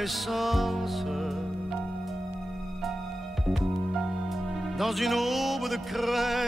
naissance. Dans une aube de craie,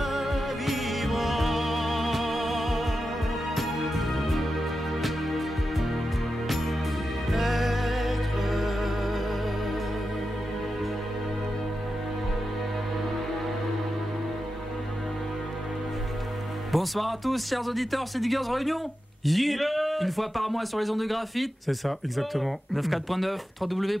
Bonsoir à tous, chers auditeurs, c'est Diggers Réunion. Yeah Une fois par mois sur les ondes de graphite. C'est ça, exactement. 94.9, www.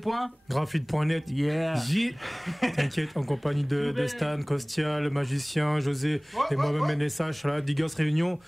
Graphite.net. Yeah. J. T'inquiète, en compagnie de, de Stan, Costia, le magicien, José et moi-même NSH, là, Diggers Réunion.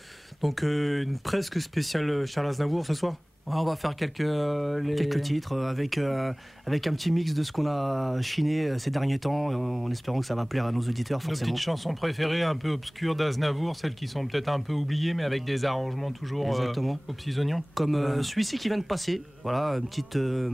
Donc, euh, une presque spéciale Charles Aznavour ce soir. Ouais, on va faire quelques, euh, les- Quelques titres euh, avec, euh, avec un petit mix de ce qu'on a chiné ces derniers temps, en, en espérant que ça va plaire à nos auditeurs, Nos forcément. petites chansons préférées, un peu obscures d'Aznavour, celles qui sont peut-être un peu oubliées, mais avec des arrangements toujours euh, Exactement. aux petits oignons. Comme euh, Ouais. celui-ci qui vient de passer. Voilà, une petite, euh,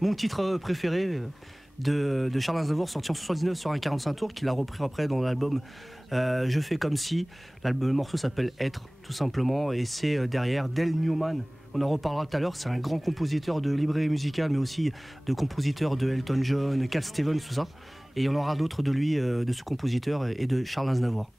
mon titre préféré de, de Charles Aznavour, sorti en 79 sur un 45 tours, qu'il a repris après dans l'album euh, Je fais comme si. L'album, le morceau s'appelle Être, tout simplement, et c'est euh, derrière Del Newman. On en reparlera tout à l'heure. C'est un grand compositeur de librairie musicale, mais aussi de compositeur de Elton John, Cat Stevens, tout ça. Et on aura d'autres de lui, euh, de ce compositeur et de Charles Aznavour.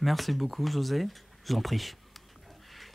Merci beaucoup, José. Je vous en prie.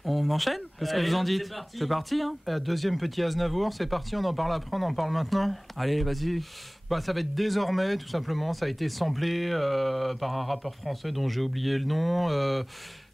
On enchaîne Qu'est-ce que vous en dites c'est parti. C'est parti, hein Euh, deuxième petit Aznavour, c'est parti, on en parle après, on en parle maintenant. Allez, vas-y. Bah, ça va être désormais, tout simplement. Ça a été samplé euh, par un rappeur français dont j'ai oublié le nom. Euh,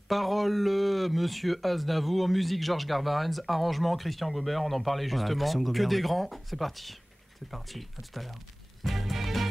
Parole, euh, monsieur Aznavour, musique Georges Garvarens, arrangement Christian Gobert, on en parlait justement. Que des grands, c'est parti. C'est parti, à tout à l'heure.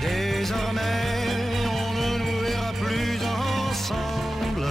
Désormais, on ne nous verra plus ensemble.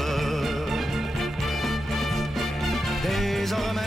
Désormais,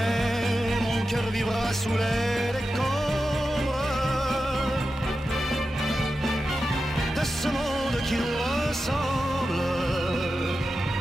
mon cœur vivra sous l'air. ce monde qui nous ressemble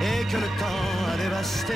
et que le temps a dévasté.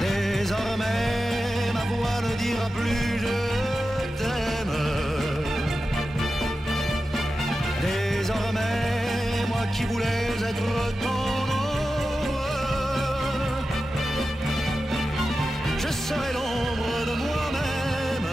Désormais, ma voix ne dira plus je t'aime. Désormais, moi qui voulais être ton ombre, je serai l'ombre de moi-même,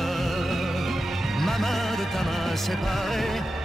ma main de ta main séparée.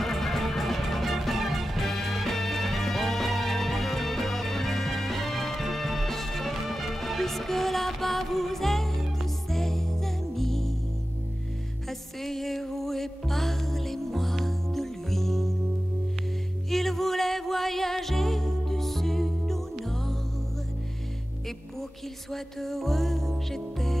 qu'il soit heureux, j'étais.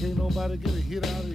Can't nobody get a hit out of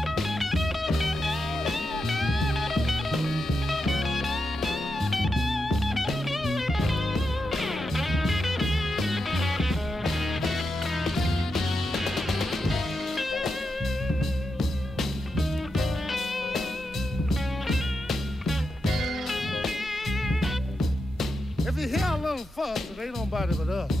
fuss, it ain't nobody but us.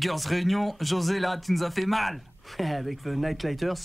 Diggers Réunion, José là, tu nous as fait mal. avec The Nightlighters.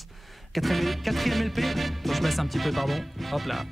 Quatrième, quatrième LP. Attends, je baisse un petit peu, pardon. Hop là.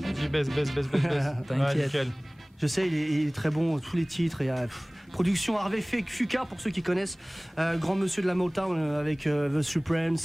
Vas-y, baisse, baisse, baisse, baisse, baisse. T'inquiète. Ouais. Je sais, il est, il est très bon, tous les titres. Il y a, pff, production Harvey Fake Fuka, pour ceux qui connaissent. Euh, grand monsieur de la Motown euh, avec euh, The Supremes,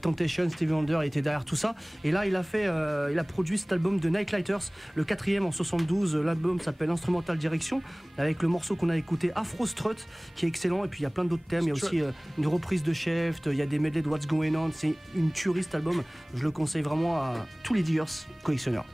Temptation, Stevie Wonder, il était derrière tout ça. Et là, il a, fait, il a produit cet album de Nightlighters, le quatrième en 72. L'album s'appelle Instrumental Direction, avec le morceau qu'on a écouté, Afro Strut, qui est excellent. Et puis il y a plein d'autres thèmes. Il y a aussi une reprise de Chef, il y a des medley de What's Going On. C'est une tuerie cet album. Je le conseille vraiment à tous les diggers collectionneurs.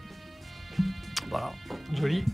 Voilà. Joli.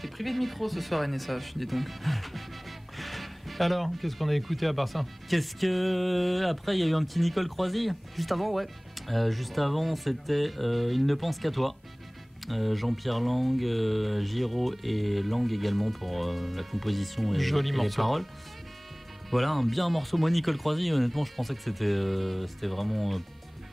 T'es privé de micro ce soir, NSH, dis donc. Alors, qu'est-ce qu'on a écouté à part ça? Qu'est-ce que. Après, il y a eu un petit Nicole Croisy. Juste avant, ouais. Euh, juste avant, c'était euh, Il ne pense qu'à toi. Euh, Jean-Pierre Lang, euh, Giraud et Lang également pour euh, la composition et, Joli et les morceau. paroles. Voilà, un bien morceau. Moi, Nicole Croisy, honnêtement, je pensais que c'était euh, c'était vraiment euh,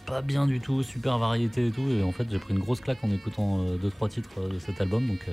pas bien du tout, super variété et tout. Et en fait, j'ai pris une grosse claque en écoutant 2-3 titres euh, de cet album. Donc, euh,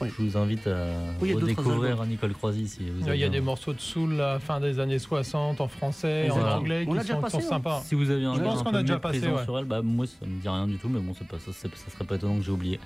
Oui. je vous invite à Oui, il y a d'autres redécouvrir. Nicole Croisy si vous Il y a un- des morceaux de soul à la fin des années 60 en français, en Voilà. anglais, On qui déjà sont, passé, sont ouais. sympas. Si vous avez un Je pense un qu'on peu a déjà passé, ouais. sur elle, bah moi ça me dit rien du tout, mais bon c'est pas ça, ça serait pas étonnant que j'ai oublié.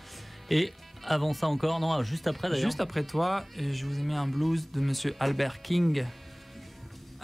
Et avant ça encore, non, juste après d'ailleurs. Juste après toi, je vous ai mis un blues de monsieur Albert King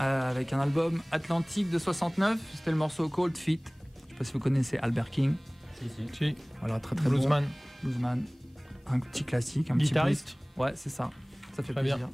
euh, avec un album Atlantique de 69. C'était le morceau Cold Feet. Je sais pas si vous connaissez Albert King. Si, si. Si, Voilà, très très Bluesman. bon. Bluesman. Un petit classique, un Guitariste. petit blues. Ouais, c'est ça. Ça fait Très plaisir. bien.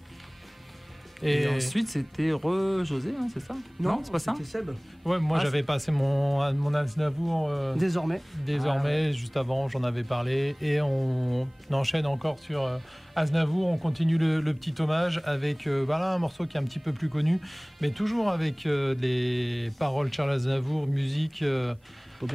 Et, Et, ensuite, c'était Re José, hein, c'est ça? C'est pas ça? C'était Seb. ouais, moi Ah, j'avais passé mon, mon Aznavour euh, Désormais. désormais, juste avant, j'en avais parlé. Et on enchaîne encore sur euh, Aznavour, on continue le, le petit hommage avec euh, voilà, un morceau qui est un petit peu plus connu, mais toujours avec euh, les paroles Charles Aznavour, musique. euh.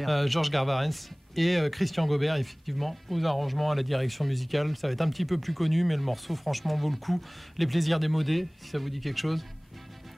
Euh, Georges Garvarens et euh, Christian Gobert, effectivement, aux arrangements, à la direction musicale. Ça va être un petit peu plus connu, mais le morceau, franchement, vaut le coup. Les plaisirs démodés, si ça vous dit quelque chose.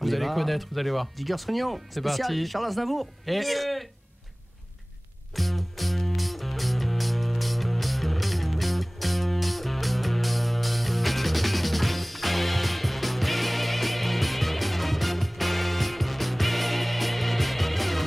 On Vous allez va. connaître, vous allez voir. Diggers Réunion. C'est parti. Charles Aznavour. Et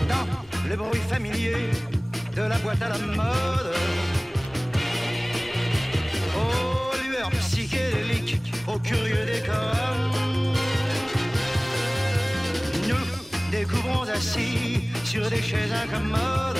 dans le bruit familier de la boîte à la mode. Aux lueurs psychédéliques, aux curieux décors. Nous découvrons assis sur des chaises incommodes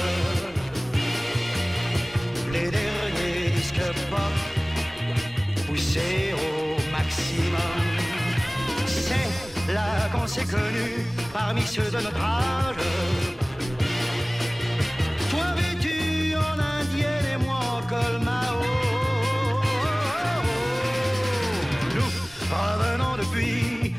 les derniers disques pop poussés au maximum. C'est là qu'on s'est connus parmi ceux de notre âge.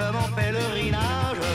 Comme en pèlerinage.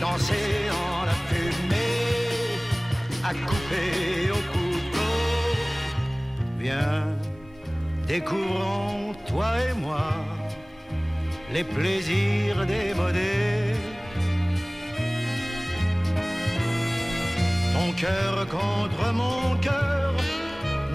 Danser dans la fumée, à couper au couteau. Viens, découvrons toi et moi les plaisirs démodés. Ton cœur contre mon cœur,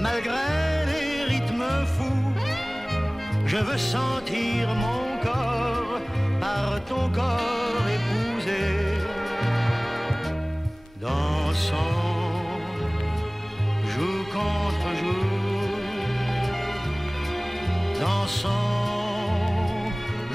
malgré les rythmes fous, je veux sentir mon corps par ton corps épousé. Dansant, joue contre joue, dansant,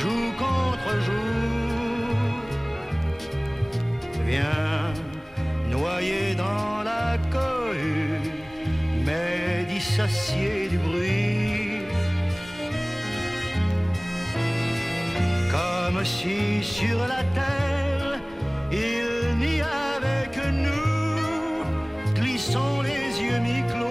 joue contre joue. Viens, noyé dans la cohue, mais dissocié du bruit. Comme si sur la terre,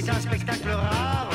c'est un spectacle rare.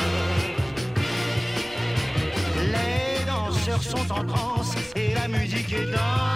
Les danseurs sont en transe et la musique est dans.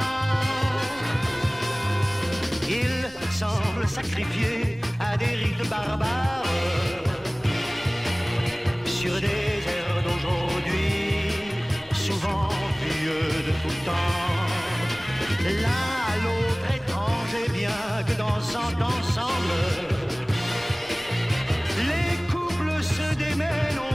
Ils semblent sacrifiés à des rites barbares sur des airs d'aujourd'hui, souvent vieux de tout temps. L'un à l'autre étrange et bien que dansant ensemble.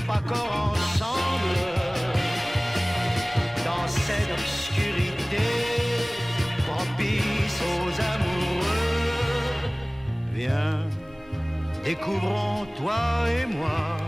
pas corps ensemble dans cette obscurité propice aux amoureux. Viens, découvrons toi et moi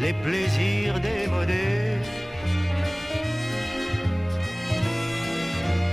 les plaisirs démodés.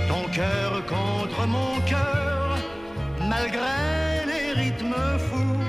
Ton cœur contre mon cœur, malgré les rythmes fous,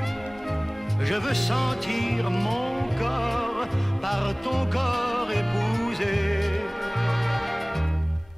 je veux sentir mon corps, par ton corps épousé.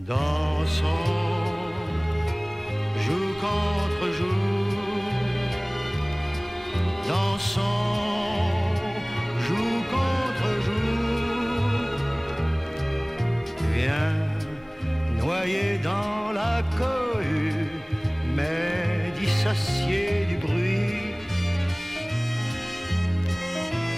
Dans son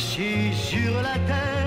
suis sur la terre.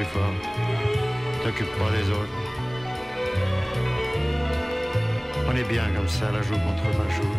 plus fort. Pas des autres. On est bien comme ça, la joue contre ma joue.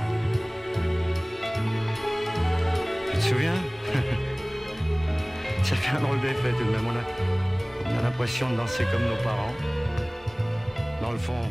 Tu te souviens? Ça fait un drôle d'effet tout de même. On a, on a l'impression de danser comme nos parents. Dans le fond,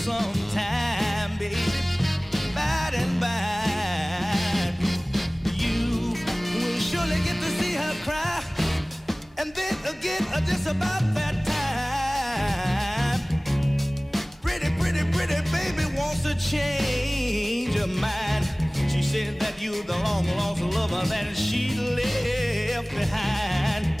that she left behind.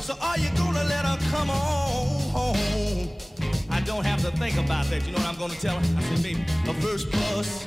So are you gonna let her come on home? I don't have to think about that. You know what I'm gonna tell her? I said, baby, the first bus,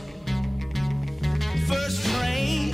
first train,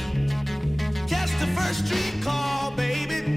catch the first streetcar, baby.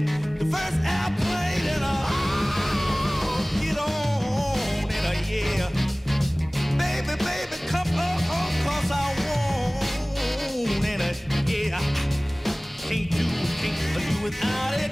without it.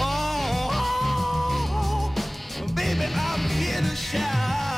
Oh, oh, oh, oh, baby, I'm here to shout.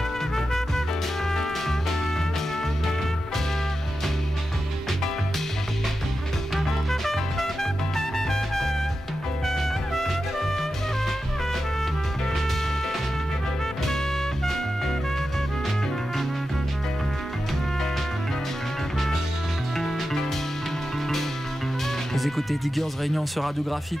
Écoutez Diggers Réunion sur Radio Graphite.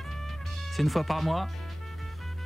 C'est une fois par mois.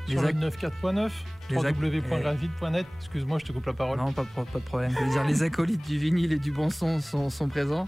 Sur Les le ac- 94.9, Les ac- www.graphite.net. Excuse-moi, je te coupe la parole. Non, pas, de pro- pas de problème. Je veux dire, les acolytes du vinyle et du bon son sont, sont présents.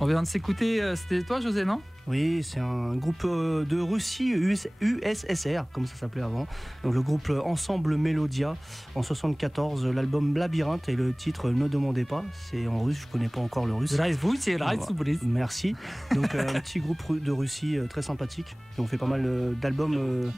On vient de s'écouter, euh, c'était toi José, non? Oui, c'est un groupe euh, de Russie, US USSR, comme ça s'appelait avant. Donc le groupe euh, Ensemble Melodia, en 74, euh, l'album Labyrinthe et le titre Ne demandez pas. C'est en russe, je connais pas encore le russe. Merci. Donc euh, un petit groupe de Russie très sympathique. Ils ont fait pas mal d'albums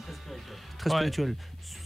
très spirituels.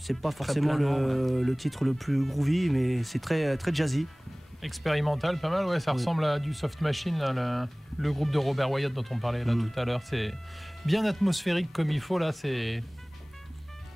C'est pas forcément le, le titre le plus groovy, mais c'est très, très jazzy. Expérimental, pas mal, ouais, ça Oui. ressemble à du Soft Machine, là, le, le groupe de Robert Wyatt dont on parlait là Mm. tout à l'heure. C'est bien atmosphérique comme il faut, là, c'est.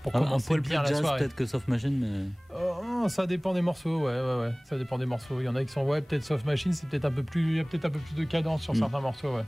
Pour Un, un commencer poil plus bien la jazz soirée. peut-être que Soft Machine, mais. Oh, ça dépend des morceaux, ouais, ouais, ouais. Ça dépend des morceaux. Il y en a qui sont, ouais, peut-être Soft Machine, c'est peut-être un peu plus, il y a peut-être un peu plus de cadence sur Mm. certains morceaux, ouais.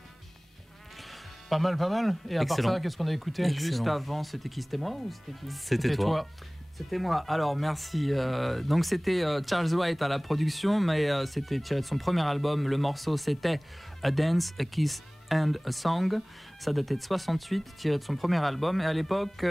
Pas mal, pas mal. Et à part ça, qu'est-ce qu'on a écouté Et Juste avant, c'était qui? C'était moi ou c'était qui? C'était toi. C'était moi. Alors merci. Euh, donc c'était euh, Charles Wright à la production, mais euh, c'était tiré de son premier album. Le morceau c'était A Dance, A Kiss and a Song. Ça datait de 68, tiré de son premier album. Et à l'époque,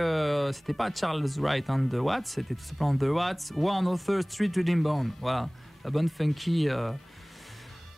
c'était pas Charles Wright and the Watts, c'était tout simplement The Watts, 103rd Street Rhythm Band. Voilà, la bonne funky.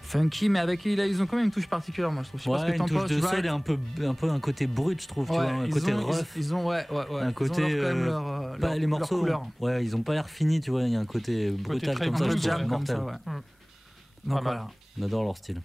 Funky, mais avec ils ils ont quand même une touche particulière, moi je trouve. Je sais pas ce Ouais, que une touche de sol et un peu, un peu un côté brut, je trouve, tu Ouais, vois, un côté ont, rough. Ils, ont, ouais, ouais, ouais. Un Ils ont côté, leur- quand même euh, leur, euh, Pas leur- les morceaux, couleur. ouais, ils ont pas l'air finis, tu vois, il y a un côté brutal très comme Un ça, jam comme ça, mortel. ouais. Mm. Donc voilà. On adore leur style.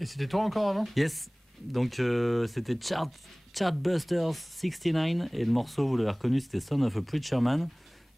Et c'était toi encore avant? Yes, donc euh, c'était Chart, Chartbusters 69 et le morceau, vous l'avez reconnu, c'était Son of a Preacher Man.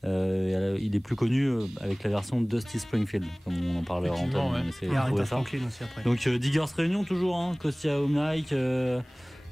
Euh, il est plus connu euh, avec la version Dusty Springfield, comme on en parlait en ouais. Franklin aussi après. Donc euh, Diggers Réunion toujours, hein, Kostia Home Like, euh,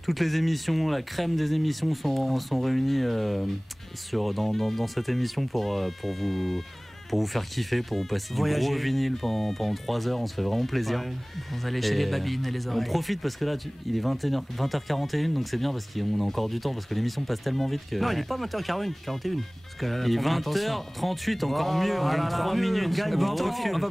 toutes les émissions, la crème des émissions sont, sont réunies euh, sur, dans, dans, dans cette émission pour, pour, vous, pour vous faire kiffer, pour vous passer Voyager. du gros vinyle pendant, pendant 3 heures, on se fait vraiment plaisir. Ouais. Vous allez chez Et, les babines et les On oreilles. profite parce que là, tu- il est 21h, 20h41, donc c'est bien parce qu'on a encore du temps parce que l'émission passe tellement vite que. Non, il est pas 20h41, 41. Parce que la Il est première- 20h38, encore Oh mieux, là on gagne là 3 là. minutes. Gagne On on, va, on va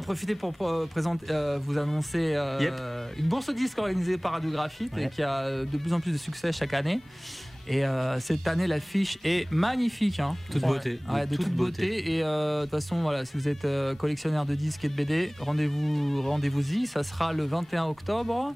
profiter pour présenter, euh, vous annoncer euh, Yep. une bourse disque organisée par Radio Graphite et Ouais. qui a euh, de plus en plus de succès chaque année. Et euh, cette année, l'affiche est magnifique. hein. Toute Ouais. beauté. Ouais, de toute, beauté. Et euh, de toute façon, voilà, si vous êtes euh, collectionneur de disques et de BD, rendez-vous, rendez-vous-y. Ça sera le 21 octobre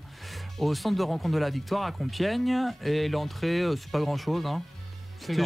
au centre de rencontre de la Victoire à Compiègne. Et l'entrée, c'est pas grand-chose. Hein.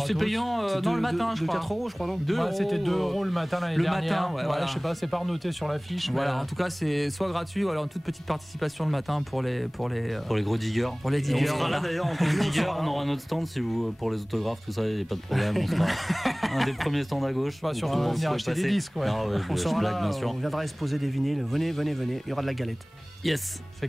C'est payant euh, de- le matin, de- je de crois. 4 euros, je crois, non Deux Ouais, C'était 2 euros, le matin l'année le dernière. matin, ouais, voilà. Je sais pas, c'est pas noté sur l'affiche. Voilà, euh, en tout cas, c'est soit gratuit ou alors une toute petite participation le matin pour les pour les euh, Pour les gros diggers. pour les Et on diggers. sera là voilà. d'ailleurs en tant que digger, on aura notre stand si vous pour les autographes, tout ça, il n'y a pas de problème. On sera un des premiers stands à gauche. Bah, surtout Vous pour pouvez venir acheter des disques, ouais. On sûr. on viendra exposer des vinyles. Venez, venez, venez. Il y aura de la galette. Yes. C'est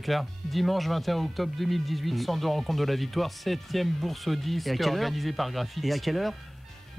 clair. Dimanche 21 octobre 2018, Mm. centre de rencontre de la Victoire, 7ème bourse au disque organisée par Graphite. Et à quelle heure?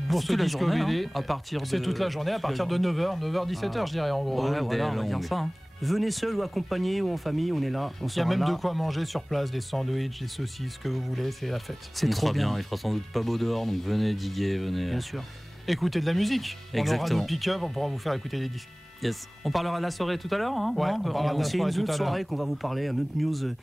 Bourse toute au la disque journée, hein, à partir de C'est toute la journée à partir de 9h, 9h, 17h, Ah. je dirais en gros. Ouais, voilà, on va dire long. ça. hein. Venez seul ou accompagné ou en famille, on est là. On Il y a même là. de quoi manger sur place, des sandwichs, des saucisses, ce que vous voulez, c'est la fête. C'est trop sera bien. Il fera sans doute pas beau dehors, donc venez diguer, venez. Bien sûr. Écoutez de la musique. On aura Exactement. nos pick-up, on pourra vous faire écouter des disques. Yes. On parlera de la soirée tout à l'heure. Hein, Ouais, on parlera de la C'est soirée une tout autre à l'heure. soirée qu'on va vous parler, un autre news euh,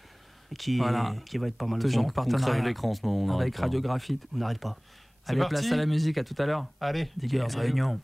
qui, Voilà. qui va être pas mal. Toujours. En partenariat l'écran en ce moment. on avec arrête pas. Radio Graphite. On n'arrête pas. C'est Allez, parti. place à la musique, à tout à l'heure. Allez. Diggers, réunion.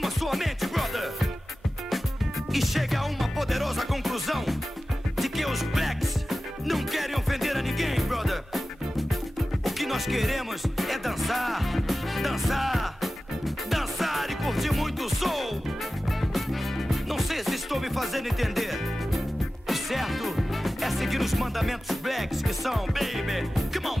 this song, baby. Come on.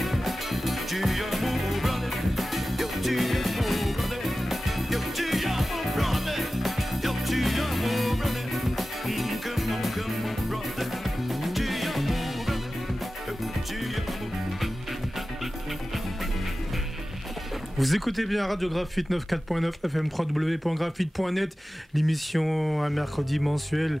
Écoutez bien Radio Graphite 94.9 fm3w.graphite.net, l'émission un mercredi mensuel,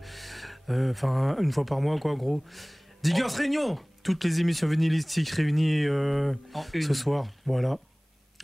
euh, enfin une fois par mois quoi gros. Diggers. Réunion, toutes les émissions vinylistiques réunies euh, ce soir, voilà.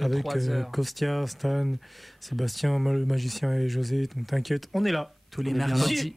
Avec euh, Kostia, Stan, Sébastien, le magicien et José, donc t'inquiète, on est là. Tous les mercredis.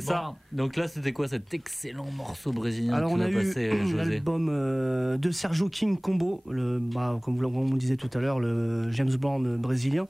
C'est ça. Donc là, c'était quoi cet excellent morceau brésilien Alors, on a, eu passé, l'album euh, de Sergio King Combo, le, bah, comme on le disait tout à l'heure, le James Bond brésilien,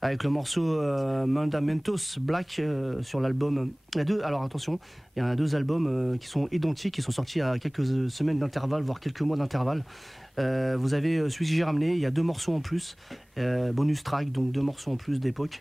avec le morceau euh, Mandamentos Black euh, sur l'album. Il y a deux. Alors attention, il y a deux albums qui sont identiques, qui sont sortis à quelques semaines d'intervalle, voire quelques mois d'intervalle. Vous avez celui que j'ai ramené, il y a deux morceaux en plus, bonus track, donc deux morceaux en plus d'époque.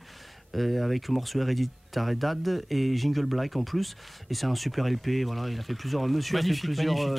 Euh, avec le morceau Hereditaredad et Jingle Black en plus. Et c'est un super LP. Voilà, il a fait plusieurs. Monsieur a fait plusieurs, euh,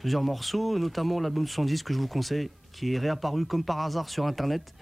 plusieurs morceaux, notamment l'album 110 que je vous conseille, qui est réapparu comme par hasard sur Internet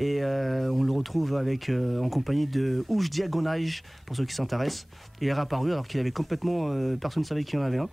et euh, on le retrouve avec en compagnie de Ouj Diagonage pour ceux qui s'intéressent. Il est réapparu alors qu'il avait complètement personne ne savait qu'il y en avait un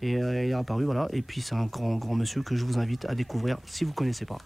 et il est réapparu voilà et puis c'est un grand grand monsieur que je vous invite à découvrir si vous ne connaissez pas.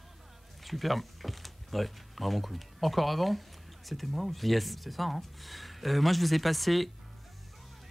Superbe. Ouais, vraiment cool. Encore avant? C'était moi aussi. Yes. C'est ça. hein. Euh, moi, je vous ai passé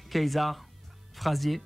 Kaysar, Frasier,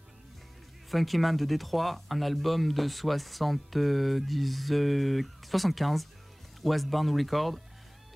Funky Man de Détroit, un album de 70, euh, 75, Westbound Record.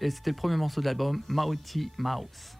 Et c'était le premier morceau de l'album, Mouty Mouse.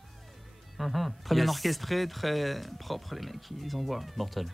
Mhm. Très bien orchestré, très propre, les mecs, ils envoient. Mortel.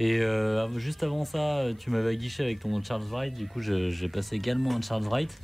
Et euh, juste avant ça, tu m'avais aguiché avec ton Charles Wright. Du coup, j'ai passé également un Charles Wright.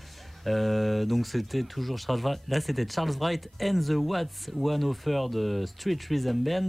Euh, donc c'était toujours Charles Wright. Là, c'était Charles Wright and the Watts One Offer de Street Rhythm Band.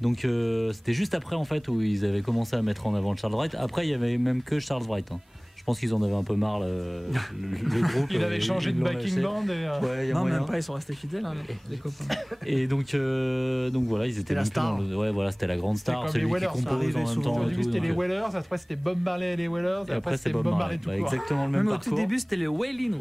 Donc euh, c'était juste après en fait où ils avaient commencé à mettre en avant Charles Wright. Après, il y avait même que Charles Wright. hein. Je pense qu'ils en avaient un peu marre le, le- le groupe. Il avait changé de backing band et. euh, Ouais, il y a Non, moyen. même pas, ils sont restés fidèles, hein, les, copains. Et donc, euh, donc voilà, ils étaient la star. dans le- Ouais, voilà, c'était la grande C'était star, comme celui les qui Wellers, ça compose arrivait en même souvent. temps. Au et début tout, c'était les euh, Wellers, après c'était Bob Marley et les Wellers, Et après, c'est Bob Marley. tout Bah, exactement le même, Même au parcours. tout début, c'était les Wailing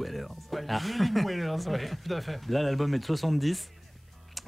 Ah. Wheeling Wellers, ouais, tout à fait. Là, l'album est de 70.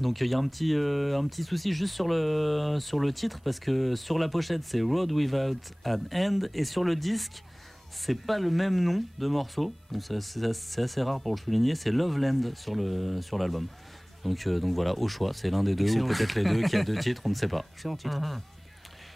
Donc il y a un petit, euh, un petit souci juste sur le, sur le titre parce que sur la pochette c'est Road Without an End et sur le disque c'est pas le même nom de morceau. Donc c'est assez rare pour le souligner. C'est Loveland sur le sur l'album. Donc, euh, donc voilà, au choix, c'est l'un des deux Excellent. ou peut-être les deux qui a deux titres, on ne sait pas. Excellent titre. Mhm.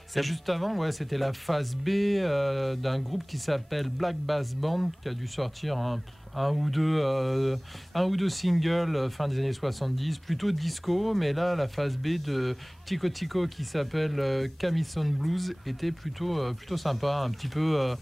C'est- juste avant, ouais, c'était la phase B euh, d'un groupe qui s'appelle Black Bass Band, qui a dû sortir un, un ou deux, euh, un ou deux singles euh, fin des années 70, plutôt disco, mais là, la phase B de Tico Tico qui s'appelle euh, Camison Blues était plutôt, euh, plutôt sympa, un petit peu, euh,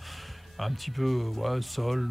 un petit peu, ouais, soul.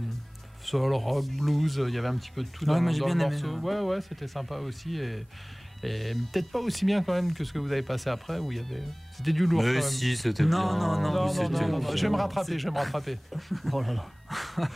Soul, rock, blues, il y avait un petit peu de tout Ouais, dans, le aimé, morceau. ouais. Ouais, c'était sympa aussi. Et, et peut-être pas aussi bien quand même que ce que vous avez passé après, où il y avait. C'était du lourd Mais quand même. si, c'était Non, bien. non, non, Non, non, non, non, non, je vais me rattraper, je vais me rattraper. Oh là là.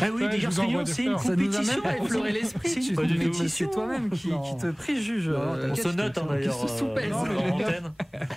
ah oui, des c'est une compétition. pas effleuré l'esprit, C'est tu une compétition. c'est toi-même qui, qui te préjuge. Non, euh, On se note d'ailleurs euh, sous-pèse, je- antenne.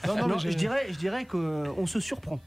Non, non, Non, mais je j'ai- dirais, je dirais qu'on se surprend.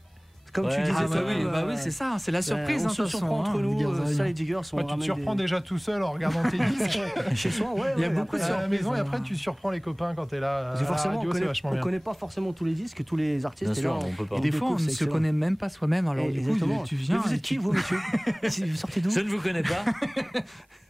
Comme Ouais, tu disais, Ah bah toi, oui, euh, bah oui, c'est ça, c'est la surprise. on hein, se surprend entre nous. euh. Ça, les diggers sont Bah, tu te surprends des- déjà tout seul en regardant tes disques chez soi. Ouais, Il y a beaucoup de à la surprises, maison et hein. après tu surprends les copains quand t'es là. Parce que forcément, radio, on connaît, vachement on bien. connaît pas forcément tous les disques, tous les artistes. Bien et sûr, là, on peut pas. Et des fois, on ne se connaît même pas soi-même. Alors, Et- du coup, exactement. tu viens. Mais vous êtes qui, vous, monsieur Si Vous sortez d'où Je ne vous connais pas.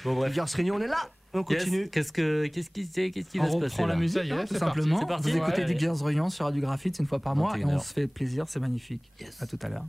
bon bref. Diggers Réunion, on est là. On Yes, continue. Qu'est-ce que qu'est-ce qui qu'est-ce qui On va se passer reprend la là musique, hein, tout simplement. Parti. Vous écoutez Ouais. des Gears Royan sur Radio Graphite une fois par mois et 21 on se fait plaisir, c'est magnifique. Yes. À tout à l'heure.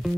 Thank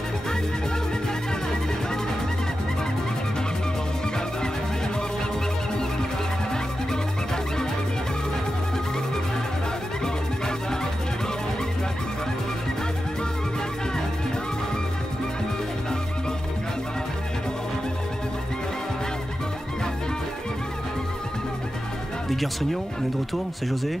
Senior, on est de retour, c'est José,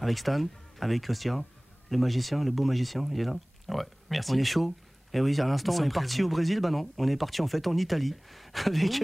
avec Stan, avec Christian, le magicien, le beau magicien, il est là. Ouais, merci. On est chaud. Et oui, à l'instant, on est parti au Brésil. Bah non, on est parti en fait en Italie avec,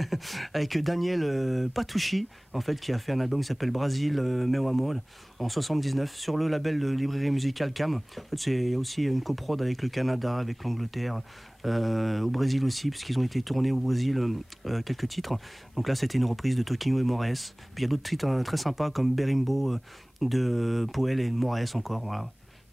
avec Daniel euh, Patouchi, en fait, qui a fait un album qui s'appelle Brasil euh, Meu Amor en 79 sur le label de librairie musicale Cam. En fait, c'est aussi une coprode avec le Canada, avec l'Angleterre, euh, au Brésil aussi, puisqu'ils ont été tournés au Brésil euh, quelques titres. Donc là, c'était une reprise de Toquinho et Moraes. Puis il y a d'autres titres euh, très sympas comme Berimbo euh, de Poel et Moraes encore. Voilà.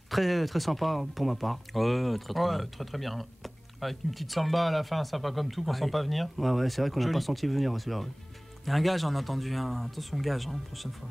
Très, très sympa pour ma part. Ouais, ouais, très très Ouais, bien. très très bien. Avec une petite samba à la fin, sympa comme tout, qu'on Ouais. sent pas venir. Ouais, ouais, c'est vrai qu'on n'a pas senti venir celui-là. ouais. Il y a un gage, on a entendu un. Attention, gage, hein, prochaine fois.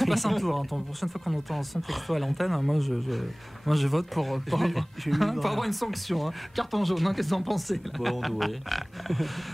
On passe un tour. Hein, la prochaine fois qu'on entend un son texto à l'antenne, moi je, je- moi je vote pour, pour, avoir, pour une sanction. hein. Carton jaune, hein, qu'est-ce que vous en pensez là? Bon, ouais.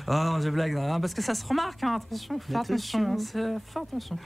Ah non, je blague, hein, parce que ça se remarque, hein, attention, fais attention. hein, c'est- fais attention.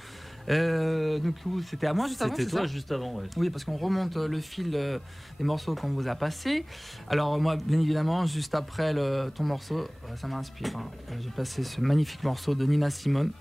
Euh, donc, c'était à moi juste avant C'était toi ça juste avant, ouais. Oui, parce qu'on remonte euh, le fil euh, des morceaux qu'on vous a passés. Alors moi, bien évidemment, juste après le- ton morceau, ça m'inspire. hein. J'ai passé ce magnifique morceau de Nina Simone,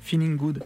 Feeling Good.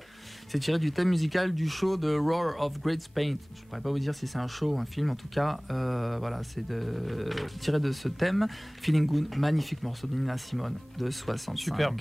C'est tiré du thème musical du show de Roar of Great Paint. Je ne pourrais pas vous dire si c'est un show ou un film, en tout cas, euh, voilà, c'est de- tiré de ce thème. Feeling Good, magnifique morceau de Nina Simone de 65. Superbe.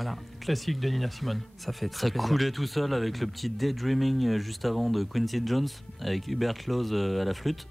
Voilà, Classique de Nina Simone. ça fait très Ça plaisir. coulait tout seul avec le petit Daydreaming euh, juste avant de Quincy Jones avec Hubert Laws euh, à la flûte.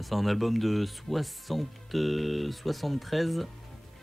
C'est un album de 60, euh, 73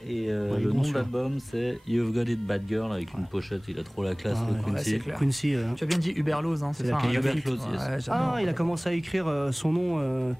et euh, Ouais, le nom de l'album c'est You've Got It Bad Girl avec une pochette, il a trop la classe Ah le. Ouais, Quincy. euh, Tu as bien dit Hubert Laws, hein, c'est ça la hein, Hubert yes. Ouais. Ah, il a commencé à écrire euh, son nom. euh,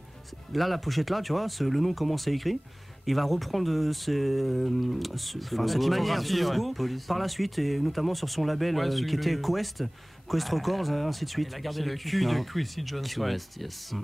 là, la pochette là, tu vois, ce- le nom commence à écrire. Il va reprendre ce- ce- Ce enfin, cette manière, ce logo, par la suite, et notamment sur son label Ouais, euh, qui était le- Quest, Quest Records, et ainsi de suite. Il a gardé le cul de Non. Quincy Jones. West, yes. Mm.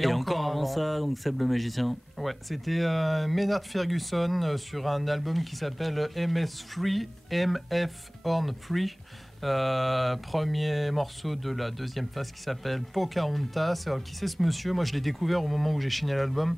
Et, encore avant ça, donc Seb le magicien. Ouais, c'était euh, Maynard Ferguson euh, sur un album qui s'appelle MS Free, MF Horn Free. Euh, premier morceau de la deuxième phase qui s'appelle Pocahontas. Alors, qui c'est ce monsieur? Moi, je l'ai découvert au moment où j'ai chiné l'album.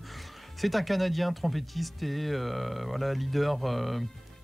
C'est un Canadien trompettiste et euh, voilà leader, euh,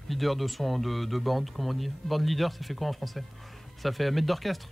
leader de son de, de bande, comment on dit Band leader, ça fait quoi en français? Ça fait maître d'orchestre?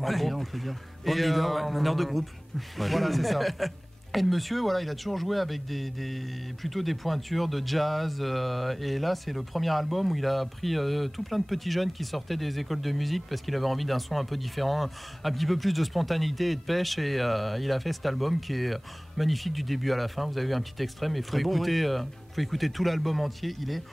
On peut dire, on peut dire. Band Et, leader, euh, ouais, meneur de groupe. Voilà, c'est ça. Et le monsieur, voilà, il a toujours joué avec des, des- plutôt des pointures de jazz. euh, et là, c'est le premier album où il a pris euh, tout plein de petits jeunes qui sortaient des écoles de musique parce qu'il avait envie d'un son un peu différent, un petit peu plus de spontanéité et de pêche. Et euh, il a fait cet album qui est magnifique du début à la fin. Vous avez vu un petit extrait, mais il faut, bon, écouter, euh, faut écouter tout l'album entier. Il est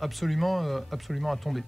absolument, absolument à tomber.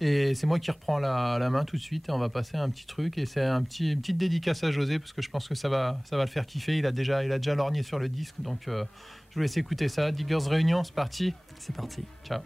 Et c'est moi qui reprends la, la main tout de suite et on va passer à un petit truc et c'est un petit, une petite dédicace à José parce que je pense que ça va, ça va le faire kiffer. Il a déjà, il a déjà lorgné sur le disque donc euh, je vous laisse écouter ça. Diggers Réunion, c'est parti. C'est parti. Ciao.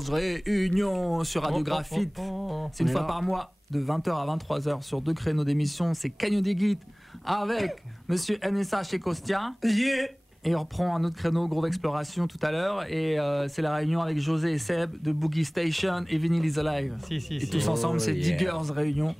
14 réunions sur Radiographite. Oh, oh, oh, c'est une fois par mois, de 20h à 23h, sur deux créneaux d'émission. C'est Cagno des Guides avec Monsieur NSA chez Costia. Yeah et on reprend un autre créneau, Groove Exploration, tout à l'heure. Et euh, c'est la réunion avec José et Seb de Boogie Station et Vinyl is Alive. Et tous ensemble, c'est yeah. Diggers Réunion.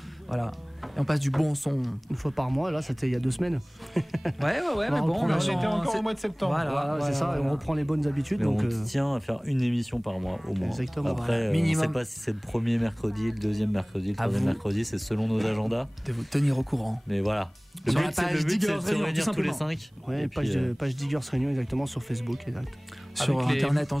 Voilà. Et on passe du bon son. Une fois par mois, là, c'était il y a deux semaines. Ouais, ouais, ouais, mais On bon, on, On était encore c'est- au mois de septembre. Voilà, Voilà, voilà, c'est ça, voilà. on reprend les bonnes habitudes. Mais donc, on euh, tient à faire une émission par mois au moins. Exactement. Après, Voilà. euh, on ne Minimum. sait pas si c'est le premier mercredi, le deuxième mercredi, le troisième mercredi, c'est selon nos agendas. de vous tenir au courant. Mais voilà. Le Sur but, la c'est page le but, c'est Diggers de se Réunion, réunir tous les cinq. ouais, page, euh, page Diggers Réunion exactement sur Facebook, exact. Sur Avec les- Internet en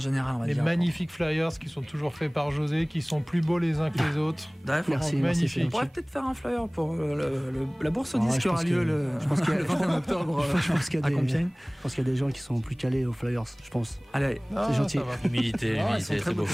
général, on va Les dire. magnifiques flyers qui sont toujours faits par José, qui sont plus beaux les uns que les autres. Merci, merci. magnifique. c'est On pourrait peut-être faire un flyer pour euh, le- le- la bourse au Ah, disque je qui aura pense lieu que- le, je pense qu'il y a- le 21 octobre Je pense qu'il y a à des- Compiègne. Je pense qu'il y a des gens qui sont plus calés aux Flyers, je pense. Allez, Ah, gentil. Humilité, Ah, humilité, très c'est beau.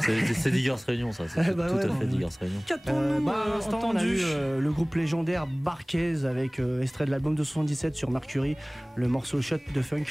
C'est c'est Diggers Réunion, ça. C'est tout bah tout ouais, à fait Diggers Réunion. Euh, Qu'a-t-on bah, on a entendu eu euh, le groupe légendaire Barquez avec euh, extrait de l'album de 77 sur Mercury, le morceau Shot de Funk.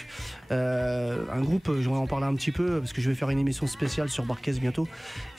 Un groupe, j'aimerais en parler un petit peu parce que je vais faire une émission spéciale sur Barquez bientôt.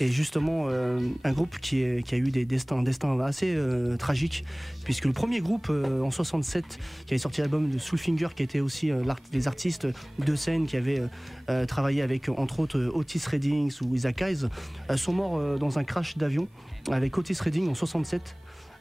Et justement, euh, un groupe qui, a eu des destins, un destin assez euh, tragique, puisque le premier groupe euh, en 67 qui avait sorti l'album de Soulfinger, qui était aussi euh, l'art- des artistes de scène qui avaient travaillé avec entre autres Otis Reddings ou Isaac Hayes, sont morts dans un crash d'avion avec Otis Redding en 67.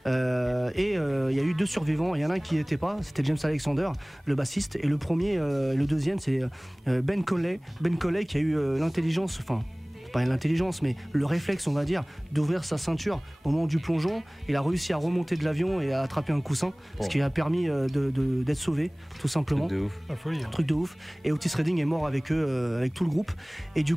Euh, et euh, il y a eu deux survivants, il y en a un qui n'y était pas, c'était James Alexander, le bassiste, et le premier, euh, le deuxième, c'est Ben Colley. Ben Colley qui a eu l'intelligence, enfin pas l'intelligence, mais le réflexe, on va dire, d'ouvrir sa ceinture au moment du plongeon. Il a réussi à remonter de l'avion et à attraper un coussin, ce Bon. qui a permis euh, de- de- d'être sauvé, tout simplement Truc de ouf. Folie. hein. truc de ouf. Et Otis Redding est mort avec eux, euh, avec tout le groupe. Et du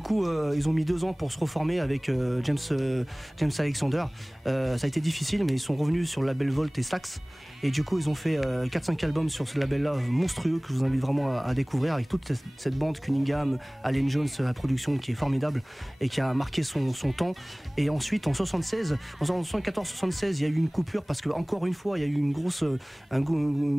coup, euh, ils ont mis deux ans pour se reformer avec euh, James, euh, James Alexander. Euh, ça a été difficile, mais ils sont revenus sur le label Volt et Stax. Et du coup, ils ont fait euh, 4-5 albums sur ce label-là monstrueux que je vous invite vraiment à, découvrir avec toute cette- bande Cunningham, Allen Jones la production qui est formidable et qui a marqué son, son temps. Et ensuite, en 76, en 74-76, il y a eu une coupure parce que encore une fois, il y a eu une grosse, euh, une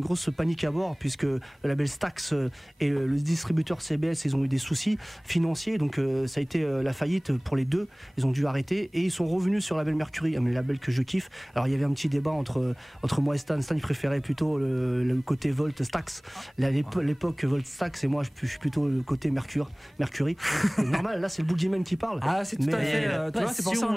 grosse panique à bord puisque le label Stax euh, et le, distributeur CBS, ils ont eu des soucis financiers, donc euh, ça a été euh, la faillite pour les deux. Ils ont dû arrêter et ils sont revenus sur le label Mercury, un label que je kiffe. Alors il y avait un petit débat entre entre moi et. Stan il préférait plutôt le, le côté Volt Stax, l'époque Volt Stax, et moi je, je suis plutôt le côté Mercure, Mercury. C'est normal, là c'est le Boogeyman qui parle. Ah, c'est tout Mais- à fait. euh, tu vois, c'est pour ça qu'on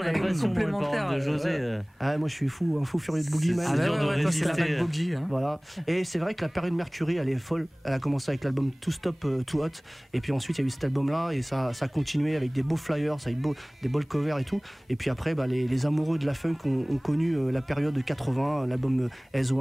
a une complémentaire. de euh, José. euh, Ah, moi je suis fou, un fou furieux de Boogeyman. Ah, C'est ouais, dur de ouais, ouais, toi, c'est la vague boogie. hein. Voilà. Et c'est vrai que la période Mercury, elle est folle. Elle a commencé avec l'album Too Stop, euh, Too Hot. Et puis ensuite, il y a eu cet album-là. Et ça, ça a continué avec des beaux flyers, avec beau- des beaux covers et tout. Et puis après, bah, les, les amoureux de la funk ont, ont connu euh, la période de 80, l'album euh,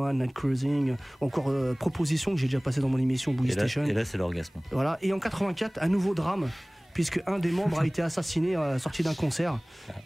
S1, Night Cruising, encore euh, Proposition que j'ai déjà passé dans mon émission Boogie Et là, Station. et là, c'est l'orgasme. Voilà. Et en 84, un nouveau drame. Puisque un des membres a été assassiné à la sortie d'un concert.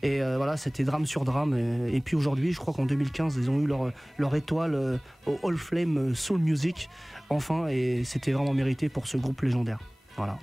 Et euh, voilà, c'était drame sur drame. Et, et puis aujourd'hui, je crois qu'en 2015, ils ont eu leur, leur étoile euh, au All Flame Soul Music. Enfin, et c'était vraiment mérité pour ce groupe légendaire. Voilà.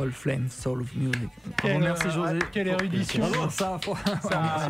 All Flame Soul of Music. Quelle, Bravo, merci euh, José. quelle érudition. Ça, faut- Ça-.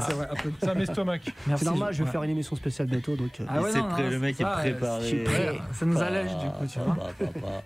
Ça m'estomac. C'est normal, je vais faire une émission spéciale bientôt. Donc, euh, Ah ouais, non, prêt, non, le mec ça, est préparé. je suis prêt. Ça nous Ah, allège du coup, tu vois.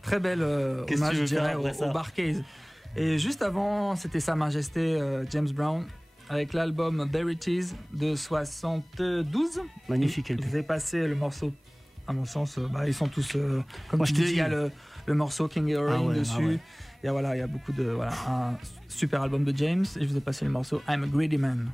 Très belle euh, Qu'est-ce que hommage, tu je dirais, après au, ça au Barcase. Et juste avant, c'était Sa Majesté euh, James Brown avec l'album There It Is de 72. magnifique Ils LP. faisaient passer le morceau, à mon sens, euh, bah, ils sont tous, euh, comme Moi, tu je te dis, il y a le, le morceau King Earring Ah ouais, ah dessus. ouais. Il y a, voilà, il y a beaucoup de. Voilà, un super album de James. Et je vous ai passé le morceau I'm a Greedy Man.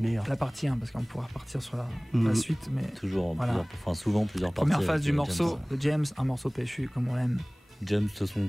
Meilleurs. La partie 1, parce qu'on pourra repartir sur la, Mhm. la suite. Mais Toujours, Voilà. plusieurs- enfin souvent plusieurs parties. première phase du euh, morceau James. de James, un morceau péchu comme on l'aime. James, de toute façon,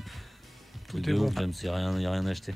Tout est bon. James, il n'y a, rien- y a rien à acheter.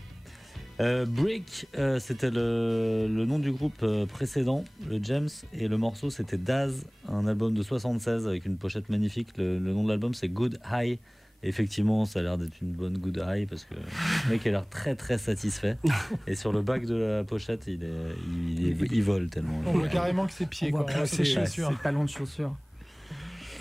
Euh, Brick, euh, c'était le, le nom du groupe euh, précédent, le James, et le morceau c'était Daz, un album de 76 avec une pochette magnifique. Le, le nom de l'album c'est Good High. Effectivement, ça a l'air d'être une bonne Good High parce que le mec a l'air très très satisfait. Et sur le bac de la pochette, il, est, il, il- il vole tellement. On voit carrément que c'est pieds, quoi. ses ses chaussures. ses talons de chaussures.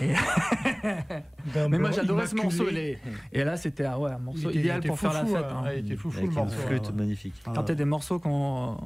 Mais moi j'adorais ce morceau. Et là c'était ah ouais, un Il morceau était- il idéal était pour faire la fête. hein. hein. Il était foufou Avec le une morceau. flûte ouais. magnifique. Ah, Quand t'as des morceaux qu'on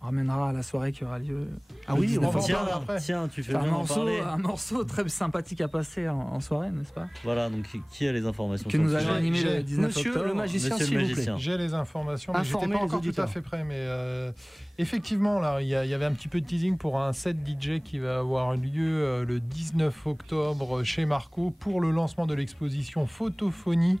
ramènera à la soirée qui aura lieu. Ah le oui, 19 on va. Tiens, après. tiens, tu fais un bien morceau, un morceau très sympathique à passer en, en soirée, n'est-ce pas? Voilà, donc qui- a les informations Que nous animer j'ai- le 19 Monsieur octobre. le magicien, s'il vous plaît. magicien. J'ai les informations, mais j'étais pas encore tout à fait prêt. Mais euh, effectivement, là, il y, avait un petit peu de teasing pour un set DJ qui va avoir lieu euh, le 19 octobre chez Marco pour le lancement de l'exposition Photophonie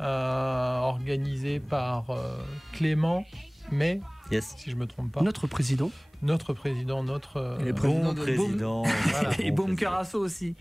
euh, organisée par euh, Clément mais Yes. si je me trompe pas, Notre président. notre président, notre euh, Et le président Bon de président. Voilà. Et Bon Boom président. Carasso aussi.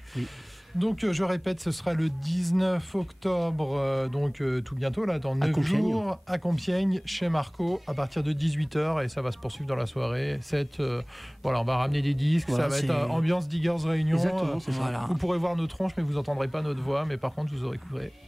Donc euh, je répète, ce sera le 19 octobre, euh, donc euh, tout bientôt, là, dans 9 Compiègne. jours, à Compiègne, chez Marco, à partir de 18h, et ça va se poursuivre dans la soirée. Cette, euh, voilà, on va ramener des disques, Voilà, ça va être ambiance Diggers Réunion. Exactement, euh, c'est ça. Voilà. vous pourrez voir nos tronches, mais vous n'entendrez pas notre voix, mais par contre, vous aurez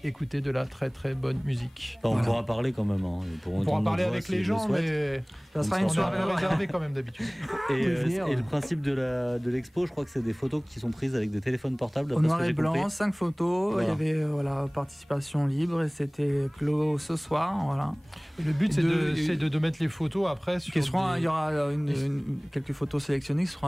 écouté de la très très bonne musique. Enfin, on Voilà. pourra parler quand même. hein. On pourra parler voix avec les le gens, mais Ça sera une soirée. un peu réservé quand même d'habitude. Et, euh, le principe de l'expo, je crois que c'est des photos qui sont prises avec des téléphones portables. Noir et blanc, compris. cinq photos. Voilà. Il y avait euh, voilà, participation libre et c'était clos ce soir. Voilà. Et le but, c'est De- de, c'est de, de mettre les photos après sur Qui seront- des- Il y aura euh, une- des- une- quelques photos sélectionnées qui seront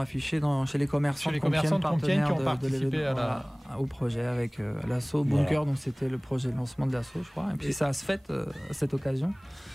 affichées dans, chez les commerçants Chez les de Compiègne, commerçants de Compiègne qui ont partenaires de- de participé l'événement, à la- voilà, au projet avec euh, l'assaut Voilà. Bunker. Donc c'était le projet de lancement de l'assaut, je crois. Et puis Et- ça se fête euh, à cette occasion.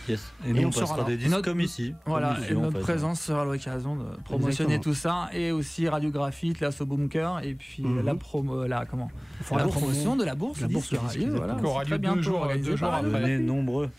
Yes. Et, Et nous, on on sera passera là. des disques Notre- comme ici. Voilà, comme ici, et en notre fait. présence sera l'occasion de promotionner Exactement. tout ça et aussi Radiographite, l'assaut Bunker et puis Mhm. la promo, la comment, la bourse, promotion de la bourse, La bourse aura disque, lieu, voilà, Qui aura c'est lieu deux bientôt jours- organisé deux jours par après. Venez nombreux.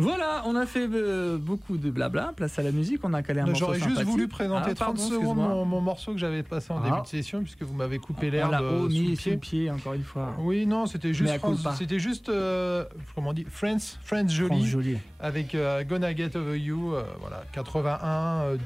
Voilà, on a fait euh, beaucoup de blabla, place à la musique, on a calé un morceau J'aurais juste voulu présenter Ah, 30 pardon, secondes mon, mon morceau que j'avais passé en Ah. début de session, puisque vous m'avez coupé l'herbe Voilà, euh, oh, sous le pied. pied, encore une fois. Oui, non, c'était juste, c'était juste, euh, comment on dit, Friends, Friends France Jolie, avec euh, Gonna Get Over You, voilà, 81, euh,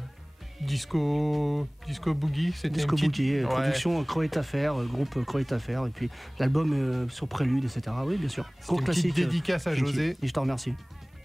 disco, disco boogie, c'était Disco petite- Boogie, Ouais. production Croët Affaire, groupe Croët Affaire, et puis l'album euh, sur Prélude, etc. Oui, bien sûr. Gros une petite classique. euh, dédicace à. José, Et je te remercie.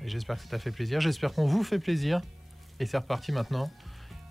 Et j'espère que ça t'a fait plaisir, j'espère qu'on vous fait plaisir, et c'est reparti maintenant,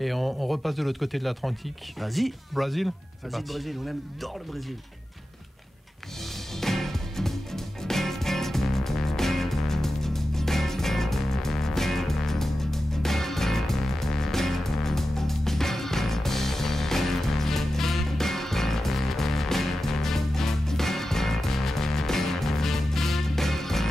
et on, on repasse de l'autre côté de l'Atlantique, Vas-y, Brésil, vas-y. Brésil, on aime dans le Brésil.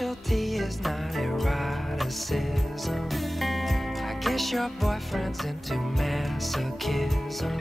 Specialty is not eroticism. I guess your boyfriend's into masochism.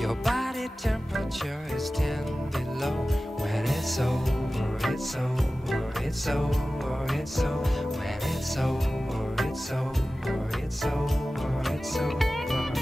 Your body temperature is 10 below. When it's over, it's over, it's over, it's over. When it's over, it's over, it's over, it's over.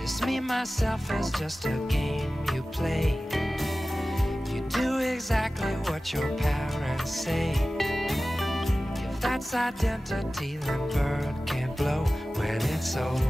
This me, myself, is just a game you play. You do exactly what your parents say. Identity, then bird can't blow. When it's over,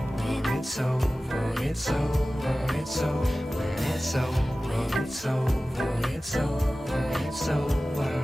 it's over, it's over, it's over. When it's over, it's over, it's over, it's over.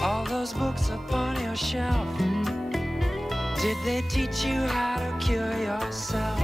All those books upon your shelf. Did they teach you how to cure yourself?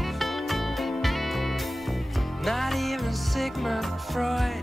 Not even Sigmund Freud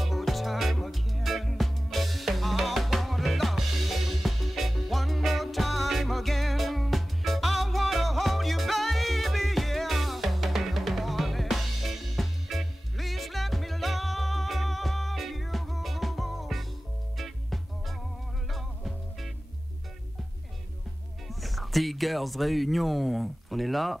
Réunion. On est là,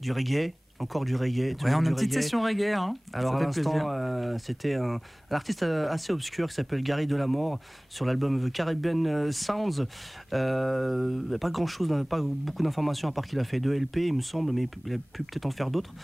du reggae, encore du reggae. Ouais, on a une petite session reggae. Hein. Alors à l'instant, euh, c'était un, un artiste euh, assez obscur qui s'appelle Gary Delamore sur l'album The Caribbean euh, Sounds. Euh, pas grand chose, pas beaucoup d'informations à part qu'il a fait deux LP, il me semble, mais il a pu peut-être en faire d'autres.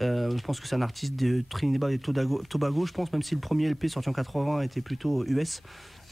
Euh, je pense que c'est un artiste de Trinidad et Tobago, Tobago, je pense, même si le premier LP sorti en 80 était plutôt US.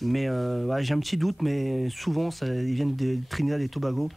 Mais ouais, j'ai un petit doute, mais souvent ça, ils viennent de Trinidad et Tobago.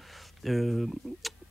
Euh,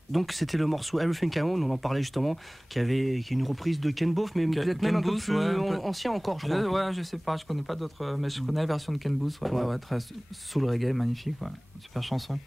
donc c'était le morceau Everything I Own, on en parlait justement, qui avait qui est une reprise de Ken Both, mais peut-être même Ken un peu Booth, plus ouais, ancien encore, je Je- crois. ouais, je sais pas, je connais pas d'autres, euh, mais je connais la version de Ken Booth, ouais, ouais, Ouais. très sous le reggae, magnifique, ouais, super chanson.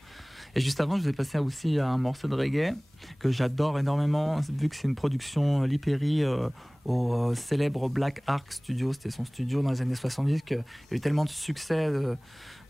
Et juste avant, je vous ai passé aussi un morceau de reggae que j'adore énormément, vu que c'est une production euh, au euh, célèbre Black Ark Studio, c'était son studio dans les années 70, qu'il y a eu tellement de succès. euh,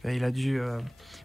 il a dû euh,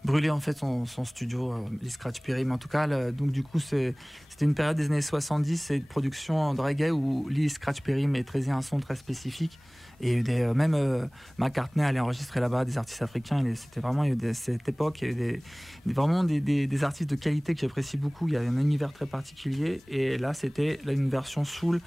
brûler en fait son, studio, euh, Lee Scratch Perry. Mais en tout cas, donc du coup, c'était une période des années 70, c'est une production de reggae où Lee Scratch Perry maîtrisait un son très spécifique. Et des, euh, même McCartney allait enregistrer là-bas des artistes africains. C'était vraiment, il cette époque, il y des, vraiment des, artistes de qualité que j'apprécie beaucoup. Il y avait un univers très particulier. Et là, c'était une version soul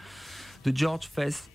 de George Fest.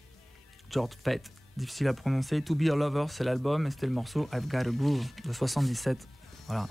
George Fett, difficile à prononcer. To Be a Lover, c'est l'album. Et c'était le morceau I've Got a Groove de 77. Voilà.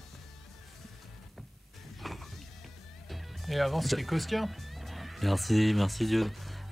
Et avant, c'était Koskia. Merci, merci Dieu.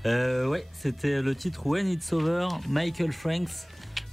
Euh, ouais, c'était le titre When It's Over, Michael Franks.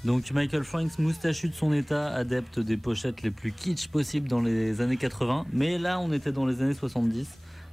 Donc Michael Franks, moustachu de son état, adepte des pochettes les plus kitsch possibles dans les années 80. Mais là, on était dans les années 70,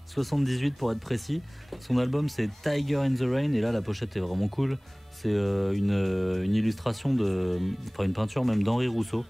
78 pour être précis. Son album c'est Tiger in the Rain et là la pochette est vraiment cool. C'est euh, une, euh, une illustration de, enfin une peinture même d'Henri Rousseau,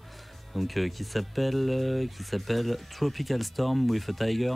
donc euh, qui s'appelle qui s'appelle Tropical Storm with a Tiger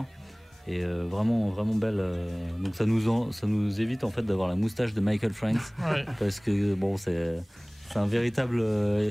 et vraiment vraiment belle donc ça nous en- ça nous évite en fait d'avoir la moustache de Michael Franks Ouais. parce que bon c'est c'est un véritable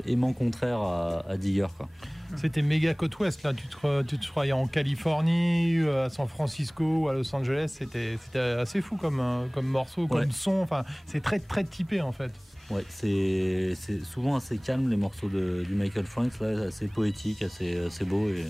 aimant contraire à, à Digger quoi. C'était méga côte ouest là. Tu te, tu te croyais en Californie, euh, à San Francisco, à Los Angeles. C'était assez fou comme, euh, comme morceau, comme Ouais. son. Enfin, c'est très très typé en fait. Ouais, c'est c'est souvent assez calme les morceaux de, du Michael Franks là, assez poétique, assez assez beau et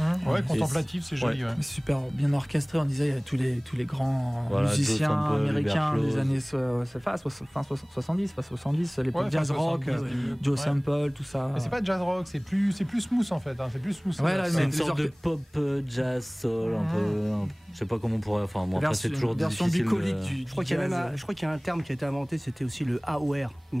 Hein, ouais, contemplatif, c'est joli. Ouais. Super bien orchestré, on disait, il y a tous les, tous les grands Voilà, musiciens américains des années so- euh, fin, so- fin so- 70, pas 70, l'époque Ouais, jazz fin rock, 70, euh. Joe Ouais. Sample, tout ça. Mais c'est pas jazz rock, c'est plus, c'est plus smooth en fait. hein, C'est plus smooth. C'est une les sorte de pop euh, jazz soul un peu un- je sais pas comment on pourrait enfin bon après c'est toujours version difficile de- bucolique du, Je crois qu'il y, a même un- je crois qu'il y a un terme qui a été inventé, c'était aussi le AOR. Il me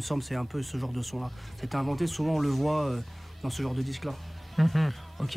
semble c'est un peu ce genre de son-là. C'était inventé, souvent on le voit euh, dans ce genre de disque-là. Mhm. Ok.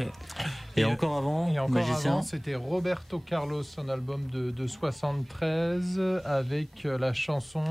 et, Et, encore avant Et encore magicien avant, c'était Roberto Carlos, son album de, de 73, avec euh, la chanson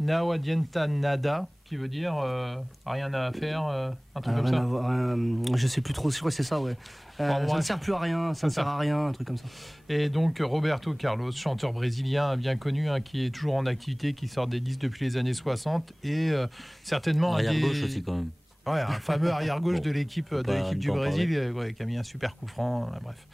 Now Adienta Nada, qui veut dire euh, rien à faire, euh, un truc Euh, comme ça. à voir, euh, je sais plus trop, je crois que c'est ça, ouais. Euh, Enfin, ça ne sert plus à rien, ça ne sert à rien, un truc comme ça. Et donc Roberto Carlos, chanteur brésilien bien connu, hein, qui est toujours en activité, qui sort des disques depuis les années 60 et euh, certainement arrière des- gauche aussi quand même Ouais, un fameux arrière gauche Bon, de l'équipe de du Brésil, euh, ouais, qui a mis un super coup franc. euh, bref.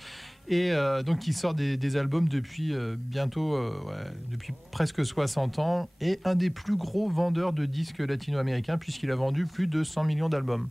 Et euh, donc il sort des, des albums depuis euh, bientôt, euh, ouais, depuis presque 60 ans, et un des plus gros vendeurs de disques latino-américains puisqu'il a vendu plus de 100 millions d'albums.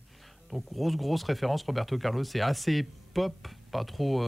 Donc grosse grosse référence Roberto Carlos, c'est assez pop, pas trop.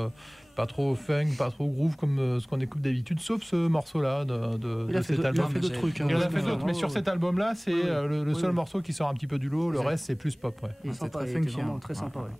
Pas trop funk, pas trop groove comme euh, ce qu'on écoute d'habitude, sauf ce morceau-là de, de- Il a de fait cet d'autres- il a album. fait d'autres trucs. hein. Il en a fait d'autres, mais sur cet album-là, c'est euh, le, le Oui, seul oui. morceau qui sort un petit peu du lot. Le reste, c'est plus pop. Ouais. C'est très funky, vraiment hein. très sympa. ouais. ouais.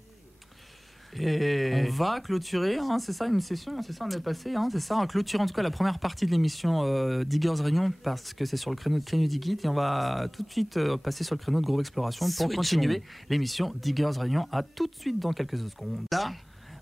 Et On va clôturer, hein, c'est ça une session, c'est ça on est passé, hein, c'est ça, on clôture en tout cas la première partie de l'émission euh, Diggers Réunion parce que c'est sur le créneau de Can You Dig It et on va tout de suite euh, passer sur le créneau de Groove Exploration pour Switchons. continuer l'émission Diggers Réunion à tout de suite dans quelques secondes. Là,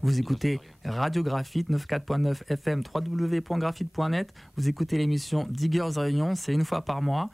vous écoutez Radio Graphite 94.9 FM www.graphite.net. Vous écoutez l'émission Diggers Réunion, c'est une fois par mois.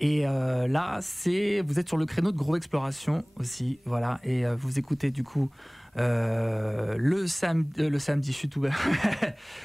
Et euh, là, c'est vous êtes sur le créneau de Groove Exploration aussi, voilà. Et euh, vous écoutez du coup euh, le, sam- euh, le samedi, je suis tout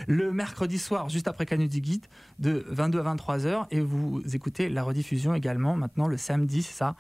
le mercredi soir, juste après Canu Guide, de 22 à 23h. Et vous écoutez la rediffusion également maintenant le samedi, c'est ça,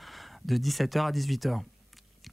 de 17h à 18h.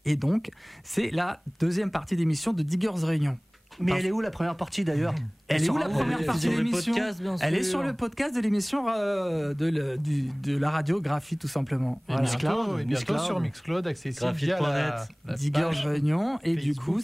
Et donc, c'est la deuxième partie d'émission de Diggers Réunion. Mais Parce- elle est où la première partie d'ailleurs Elle est où la première partie sur de le l'émission Elle est sur le podcast de l'émission euh, de, le- du- de la radio Graphite, tout simplement. Et Voilà. bientôt, et bientôt Mixcloud. sur Mixcloud, accessible Graphite via la, la Diggers Réunion. Et du coup,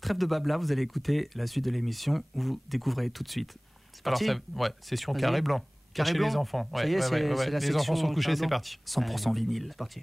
trêve de blabla, vous allez écouter la suite de l'émission où vous découvrez tout de suite. Alors, parti ça- ouais, session carré blanc. Carré blanc les enfants. Ouais, Ça y est, ouais, c'est- ouais, ouais, c'est la Les enfants sont couchés, c'est parti. 100% vinyle. C'est parti.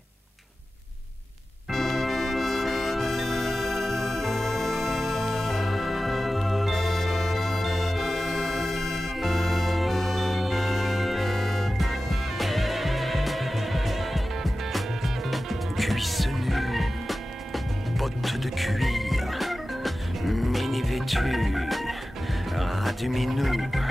Du minou,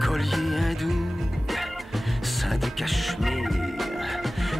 collier hindou, sein de cachemire.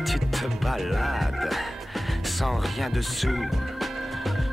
Tu te balades sans rien dessous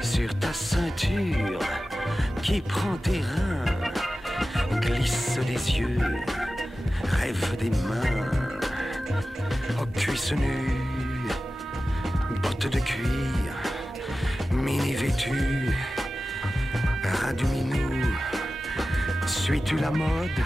sur ta ceinture qui prend tes reins, glisse des yeux, rêve des mains, aux cuisses nues bottes de cuir, mini vêtu, ras du minou. Suis-tu la mode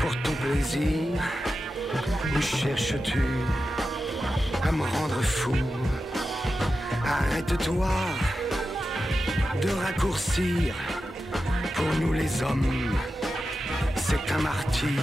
pour ton plaisir Ou cherches-tu à me rendre fou Arrête-toi de raccourcir. Pour nous les hommes, c'est un martyr.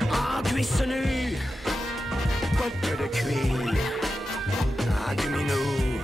En cuisse nue, bottes de cuir. Ah, du minou,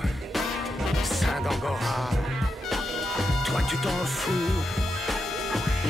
sein d'angora. Toi, tu t'en fous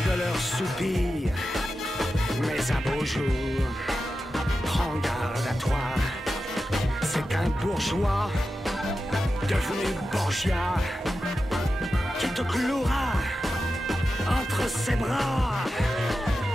de leur soupir. Mais un beau jour, prends garde à toi. C'est un bourgeois devenu bourgeois qui te clouera entre ses bras.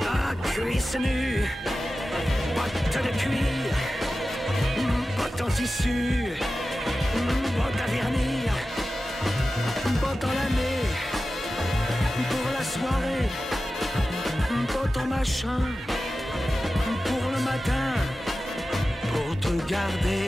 À cuisse nue, bottes de cuir bottes en tissu, bottes à vernir, soirée, bottes en machin, pour le matin, pour te garder,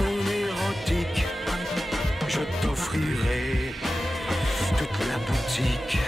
mon érotique, je t'offrirai toute la boutique.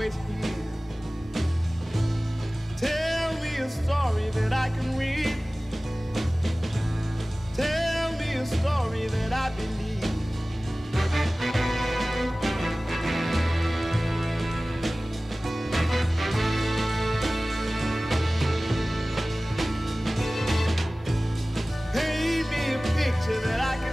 Always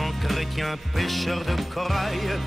esclavage sans chrétien, pêcheur de corail.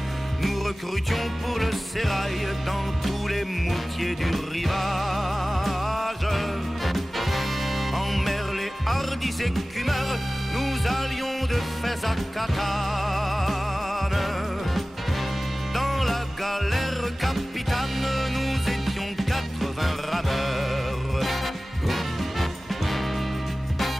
Nous recrutions pour le sérail dans tous les moutiers du rivage. En mer, les hardis écumeurs, nous allions de fès à catane.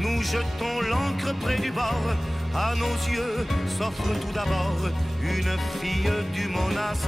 Nous jetons l'ancre près du bord. À nos yeux s'offre tout d'abord une fille du monastère.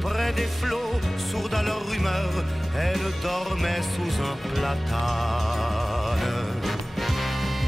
Près des flots, sourde à leur rumeur, elle dormait sous un platane.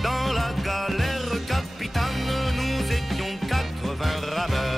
Dans la galère capitane, nous étions 80 rameurs.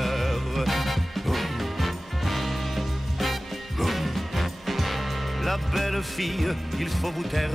Belle fille, il faut vous taire,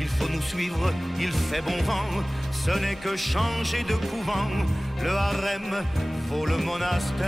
il faut nous suivre, il fait bon vent. Ce n'est que changer de couvent, le harem vaut le monastère.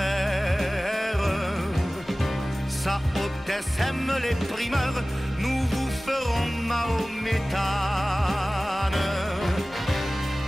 Sa hautesse aime les primeurs, nous vous ferons mahométane.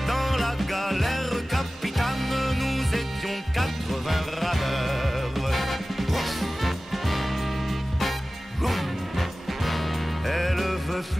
Dans la galère capitane, nous étions 80 rameurs.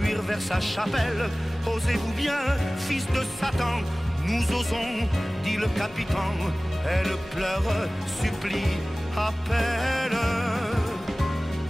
Vers sa chapelle. Osez-vous bien, fils de Satan. Nous osons, dit le capitaine. Elle pleure, supplie, appelle.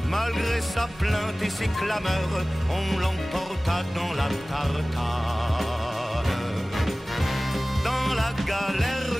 Malgré sa plainte et ses clameurs, on l'emporta dans la tartane. Dans la galère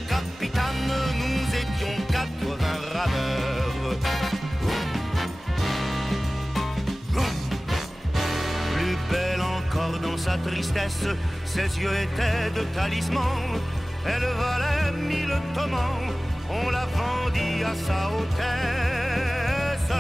tristesse, ses yeux étaient de talisman. Elle valait mille tomments, on la vendit à sa hautesse.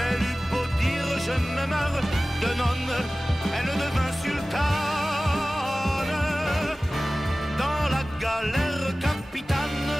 Elle eut beau dire je me meurs de nonne, elle devint sultane. Dans la galère capitane,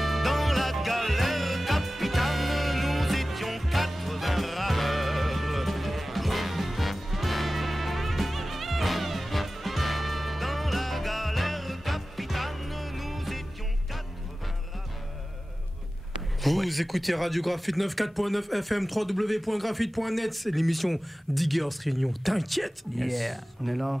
Vous écoutez Radio Graphite 94.9 FM, www.graphite.net. C'est l'émission Diggers Réunion. T'inquiète Yes. On est là.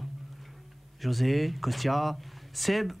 José, Costia, Seb,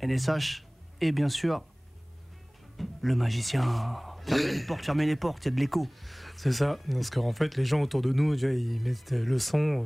NSH et bien sûr le magicien. Fermez les portes, fermez les portes, il y a de l'écho. C'est ça. Parce qu'en fait, les gens autour de nous, ils mettent le son.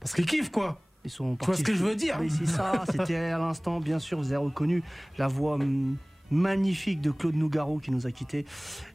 Parce qu'ils kiffent, quoi. Ils sont Tu vois ce que je veux dire? C'est ça, c'était à l'instant, bien sûr, vous avez reconnu la voix hum, magnifique de Claude Nougaro qui nous a quittés.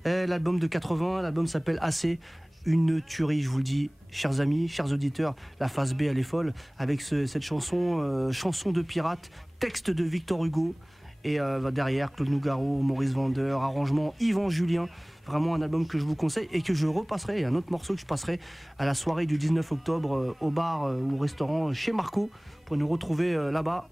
Euh, L'album de 80, l'album s'appelle AC, une tuerie, je vous le dis, chers amis, chers auditeurs, la phase B elle est folle, avec ce- cette chanson, euh, chanson de pirate, texte de Victor Hugo, et euh, derrière Claude Nougaro, Maurice Vander, arrangement Yvan Julien. Vraiment un album que je vous conseille et que je repasserai, un autre morceau que je passerai à la soirée du 19 octobre au bar ou au restaurant chez Marco pour nous retrouver là-bas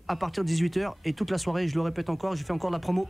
à partir de 18h et toute la soirée, je le répète encore, j'ai fait encore la promo.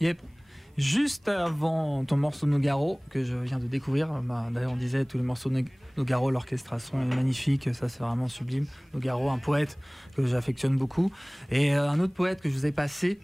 Yep. Juste avant ton morceau Nogaro, que je viens de découvrir, bah, d'ailleurs on disait tous les morceaux Nogaro, l'orchestration est magnifique, ça c'est vraiment sublime. Nogaro, un poète que j'affectionne beaucoup. Et euh, un autre poète que je vous ai passé,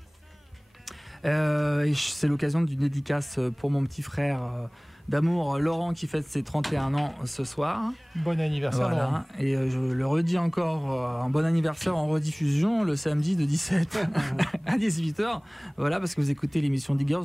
euh, c'est l'occasion d'une dédicace pour mon petit frère euh, d'amour, Laurent, qui fête ses 31 ans ce soir. Bon anniversaire, Voilà. Laurent. Et euh, je le redis encore, euh, un bon anniversaire en rediffusion le samedi de 17 à 18h. Voilà, parce que vous écoutez l'émission Diggers.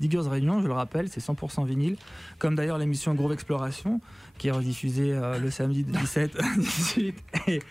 Diggers Réunion, je le rappelle, c'est 100% vinyle. Comme d'ailleurs l'émission Groove Exploration, qui est rediffusée euh, le samedi de 17 à 18 et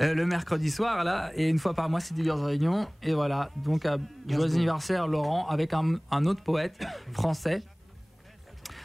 euh, le mercredi soir, là. Et une fois par mois, c'est Diggers Réunion. Et voilà, donc euh, joyeux anniversaire, Laurent, avec un, un autre poète français.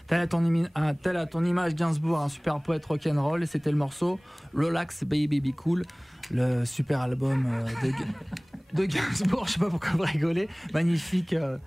Tel à, ton imi- un- tel à ton image, Gainsbourg, un super poète rock'n'roll, c'était le morceau Relax Baby Be Cool, le super album euh, de, de Gainsbourg. Je sais pas pourquoi vous rigolez. Magnifique. euh,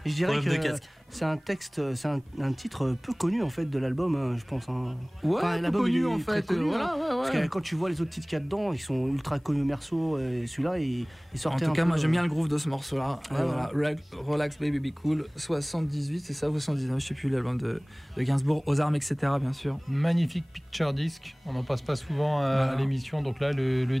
Je dirais Problème de que casque. C'est un texte, c'est un, un titre peu connu en fait de l'album, hein, je pense. hein. Ouais, peu il connu, est en fait, connu, euh, voilà, hein. ouais, Parce que quand tu vois les autres titres qu'il y a dedans, ils sont ultra connus merceau, et celui-là, il, il En sortait tout un cas, peu, moi j'aime euh, bien le groove de ce morceau-là. Voilà, Relax, Relax Baby Be Cool, 78, c'est ça, ou 79, je sais plus, l'album de, de Gainsbourg, aux armes, etc. Bien sûr. Magnifique picture disc. On n'en passe pas souvent à, l'émission. Donc là, le, le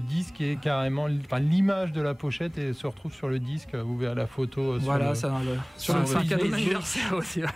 disque est carrément. Enfin, l'image de la pochette et se retrouve sur le disque. Vous verrez la photo. euh, sur Voilà, le- ça, le- sur c'est le aussi.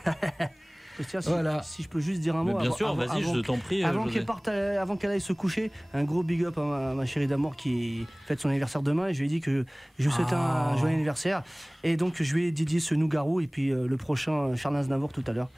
Si, Voilà. si je peux juste dire un mot. Mais bien avant- sûr, vas-y, je t'en prie, euh, Avant qu'elle parte, à- avant qu'elle aille se coucher, un gros big up à ma, ma chérie d'amour qui fête son anniversaire demain. Et je lui ai dit que je lui souhaitais Ah. un joyeux anniversaire. Et donc je lui ai dédié ce Nougarou et puis euh, le prochain Charles Aznavour tout à l'heure.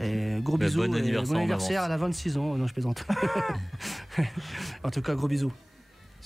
Et gros Bah, bisous. bon et anniversaire bon en anniversaire. avance. Elle a 26 ans. Non, je plaisante. en tout cas, gros bisous.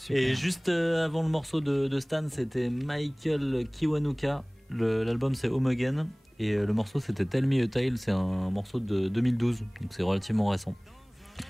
Et juste euh, avant le morceau de, de Stan, c'était Michael Kiwanuka. L'album c'est Home Again. Et euh, le morceau c'était Tell Me a Tale. C'est un morceau de 2012. Donc c'est relativement récent.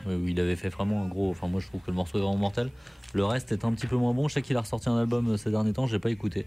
Euh, où il avait fait vraiment un gros. Enfin, moi je trouve que le morceau est vraiment mortel. Le reste est un petit peu moins bon. Je sais qu'il a ressorti un album euh, ces derniers temps. J'ai pas écouté.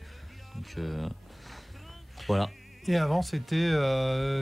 Donc voilà. Et avant, c'était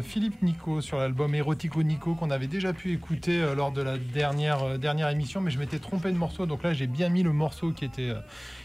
Philippe Nico sur l'album Erotico Nico qu'on avait déjà pu écouter lors de la dernière, dernière émission, mais je m'étais trompé de morceau. Donc là, j'ai bien mis le morceau qui était,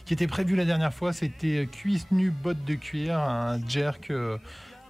qui était prévu la dernière fois. C'était Cuisse nue, botte de cuir, un jerk.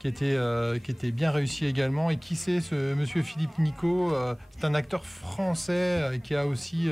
Qui était, euh, qui était bien réussi également. Et qui c'est ce monsieur Philippe Nico euh, C'est un acteur français euh, qui a aussi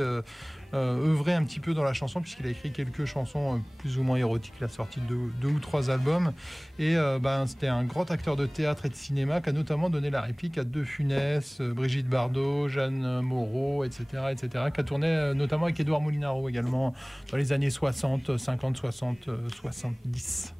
œuvré un petit peu dans la chanson, puisqu'il a écrit quelques chansons plus ou moins érotiques. Il a sorti deux, ou trois albums. Et ben, c'était un grand acteur de théâtre et de cinéma qui a notamment donné la réplique à De Funès, Brigitte Bardot, Jeanne Moreau, etc., etc., qui a tourné notamment avec Édouard Molinaro également dans les années 60, 50, 60, euh, 70.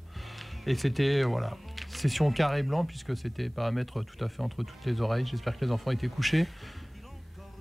Et c'était, voilà, session carré blanc, puisque c'était paramètre tout à fait entre toutes les oreilles. J'espère que les enfants étaient couchés.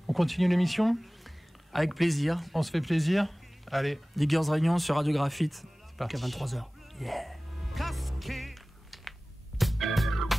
On continue l'émission Avec plaisir. On se fait plaisir Allez. Diggers Réunion sur Radio Graphite. C'est parti. À 23h. Thank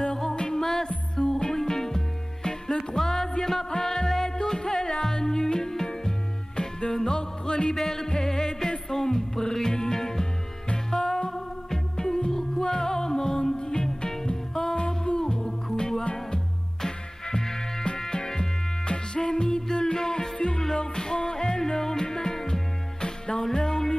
en pleurant m'a souri. Le troisième a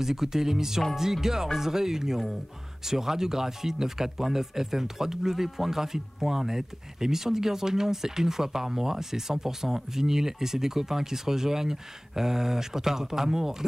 Vous écoutez l'émission Diggers Réunion sur Radio Graphite 94.9 FM www.graphite.net. L'émission Diggers Réunion, c'est une fois par mois, c'est 100% vinyle et c'est des copains qui se rejoignent euh, par amour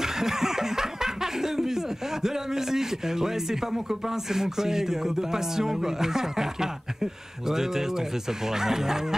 de, mus- de la musique. Ah oui. Ouais, c'est pas mon copain, c'est mon collègue ton de copain, passion. bah quoi. oui, bien sûr, t'inquiète. On se Ouais, déteste, ouais, ouais. on fait ça pour la merde.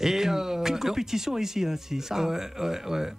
Et Et euh, qu'une compétition ici, hein, c'est ça. Ouais, ouais, ouais.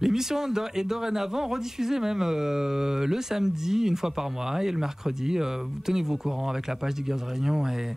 L'émission est dorénavant rediffusée même euh, le samedi, une fois par mois, et le mercredi. Euh, vous tenez-vous au courant avec la page Diggers Réunion et,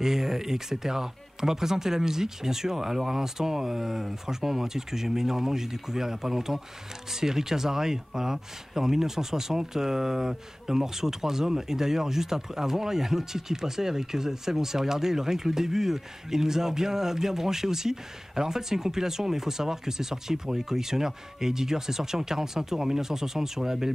et, et etc. On va présenter la musique. Bien sûr, alors à l'instant, euh, franchement, un titre que j'aime énormément, que j'ai découvert il n'y a pas longtemps, c'est Rick Azaray, voilà. En 1960, euh, le morceau Trois hommes. Et d'ailleurs, juste après, avant, là, il y a un autre titre qui passait avec euh, Seb, on s'est regardé, le, rien que le début, euh, il nous a bien, bien branché aussi. Alors en fait, c'est une compilation, mais il faut savoir que c'est sorti pour les collectionneurs. Et Digger, c'est sorti en 45 tours en 1960 sur la label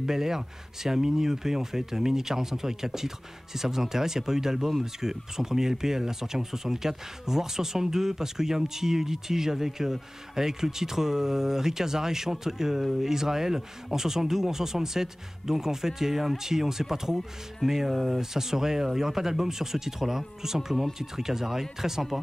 Bel Air. C'est un mini EP en fait, un mini 45 tours avec 4 titres. Si ça vous intéresse, il n'y a pas eu d'album parce que son premier LP, elle l'a sorti en 64, voire 62 parce qu'il y a un petit litige avec, euh, avec le titre euh, Rick Azaray chante euh, Israël en 62 ou en 67. Donc en fait, il y a eu un petit, on sait pas trop, mais ça serait, il y aurait pas d'album sur ce titre-là, tout simplement, petit Rick Azaray, très sympa.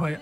Ouais.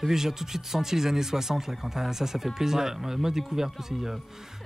T'as vu, j'ai tout de suite senti les années 60 là, quand ça, ça fait plaisir. Ouais. Moi, découverte aussi. euh,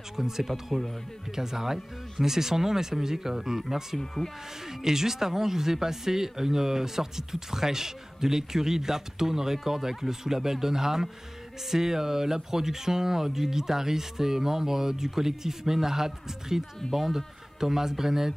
je connaissais pas trop le, le Kazaray. Je connaissais son nom, mais sa musique, euh, Mm. merci beaucoup. Et juste avant, je vous ai passé une euh, sortie toute fraîche de l'écurie Daptone Records avec le sous-label Dunham. C'est euh, la production du guitariste et membre du collectif Menahat Street Band, Thomas Brennet,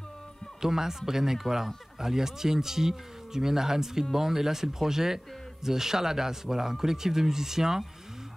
Thomas Brenneck, voilà, alias TNT du Menahan Street Band. Et là, c'est le projet The Shaladas, voilà, un collectif de musiciens.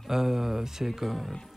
Euh, c'est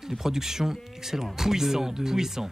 des productions Excellent. Puissant, de- de- puissant.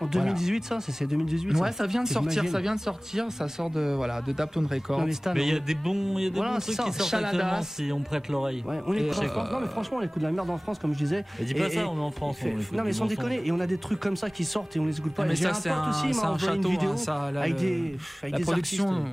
En 2018, ça, c'est- c'est 2018. Ouais, ça vient de sortir, ça vient de sortir, ça sort de voilà de Daptone Records. Mais il y a des bons, il y a des Voilà, bons c'est trucs ça, qui sortent actuellement si on prête l'oreille. Ouais, on en euh, France. Non, mais franchement, on écoute de la merde en France, comme je disais. Et dis pas ça, on est en France, fait- on écoute non, mais sans déconner. Et on a des trucs comme ça qui sortent et on les écoute pas. Non, mais ça, c'est un- aussi, un château, vidéo hein, ça, là, avec le- des, avec La des production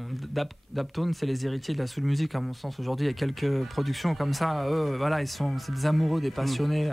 Daptone, c'est les héritiers de la soul music à mon sens aujourd'hui. Il y a quelques productions comme ça. Eux, voilà, ils sont, c'est des amoureux, des passionnés.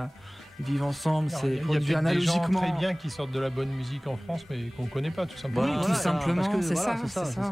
Ils vivent ensemble. C'est Il y a produit peut-être des gens analogiquement. très bien qui sortent de la bonne musique en France, mais qu'on connaît pas tout simplement. Oui, Voilà, tout simplement, parce que, c'est voilà, ça, c'est ça, ça.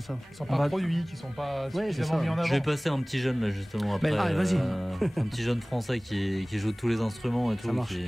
ça. Qui sont On pas va- produits, qui sont pas Ouais, suffisamment ça. mis en avant. Je vais passer un petit jeune là justement après. Mais, allez, vas-y. euh, un petit jeune français qui, qui joue tous les instruments et tout. Ça marche. qui-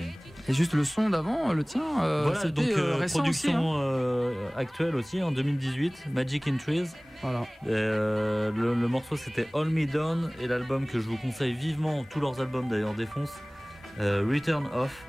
Et juste le son d'avant, le tien, euh, voilà, c'était donc euh, euh, récent aussi. production hein. euh, actuelle aussi en 2018, Magic in Trees. Voilà. Euh, le, le morceau c'était All Me Down et l'album que je vous conseille vivement, tous leurs albums d'ailleurs défoncent, euh, Return Off.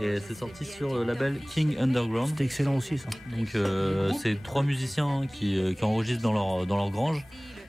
Et c'est sorti sur le label King Underground. C'était excellent aussi, ça. Donc euh, c'est trois musiciens qui, euh, qui enregistrent dans leur, dans leur grange,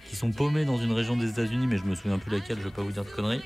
qui sont paumés dans une région des États-Unis, mais je me souviens plus laquelle, je vais pas vous dire de conneries.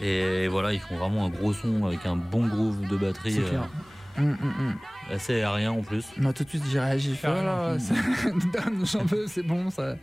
Et voilà, ils font vraiment un gros son avec un bon groove de batterie, C'est clair. Hum, hum. euh, assez aérien en plus. Moi, tout de suite, j'ai réagi. J'ai fait, Carrément. oh là, c'est- Dan, j'en veux, c'est bon ça.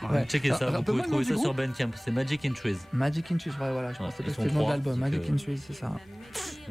Ouais. Checkez ça, vous pouvez trouver ça sur Bandcamp. C'est Magic in Trees. Magic in Trees, ouais, voilà, je pas que c'était le nom de l'album. Magic euh, in Trees, c'est ça.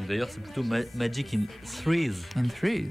D'ailleurs, c'est plutôt Ma- Magic in Threes. In.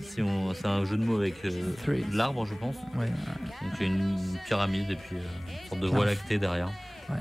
Si on, c'est un jeu de mots avec euh, Threes. l'arbre, je pense. Ouais. Donc il y a une pyramide et puis euh, une sorte de voie lactée derrière. Ouais.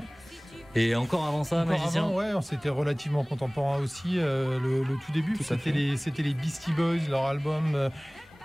Et encore avant ça, Encore magicien. avant, ouais, c'était relativement contemporain aussi. euh, le, le tout début, c'était les, c'était les Beastie Boys, leur album euh,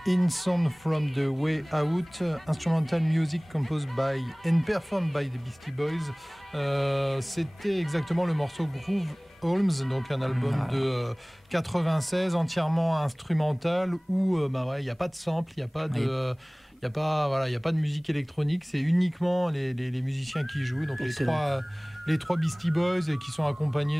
In Sound from the Way Out, instrumental music composed by and performed by the Beastie Boys. Euh, c'était exactement le morceau Groove Holmes, donc un album de euh, 96 entièrement instrumental où euh, bah ouais, il n'y a pas de sample, il n'y a pas de Oui. euh, il y a pas voilà, y a pas de musique électronique, c'est uniquement les, les- les musiciens qui jouent. Donc les trois les trois Beastie Boys et qui sont accompagnés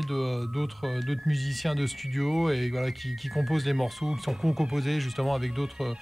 de d'autres euh, d'autres musiciens de studio et voilà qui, qui composent les morceaux, qui sont co-composés justement avec d'autres euh,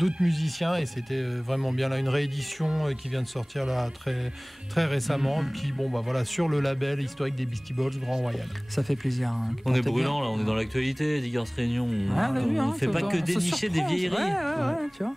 d'autres musiciens et c'était euh, vraiment bien là une réédition euh, qui vient de sortir là très très récemment. Mhm. Puis bon bah voilà sur le label historique des Beastie Boys Grand Royal. Ça fait plaisir. hein. On est brûlant là, on est dans l'actualité, Diggers Réunion. On, Ah, on hein, fait pas que dénicher des vieilleries. Ouais, ouais, ouais, tu vois.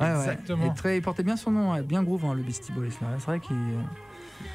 Ouais, ouais. Exactement. Et très, il portait bien son nom, ouais, bien groove, hein, le Beastie Boys. là. C'est vrai qu'il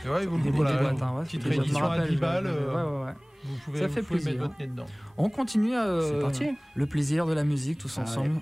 ouais, vous, voilà, des hein, ouais, petite réédition à rappelle, 10 je- balles. ouais, euh, ouais, ouais. Vous pouvez, Ça vous fait pouvez plaisir. mettre votre nez dedans. On continue euh, C'est parti. le plaisir de la musique tous Ah, ensemble.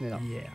On est là. Yeah.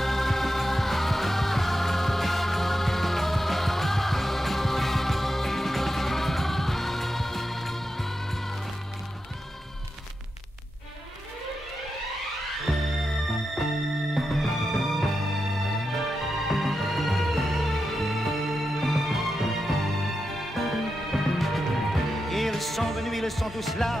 Sont tous là.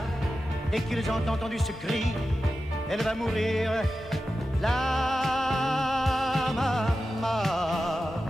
Dès qu'ils ont entendu ce cri, elle va mourir. La maman.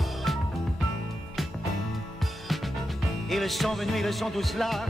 Ils sont venus, ils sont tous là,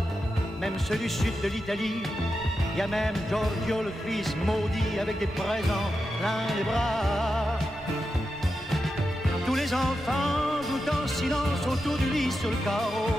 même ceux du sud de l'Italie. Il y a même Giorgio, le fils maudit, avec des présents plein les bras. Tous les enfants jouent en silence autour du lit sur le carreau.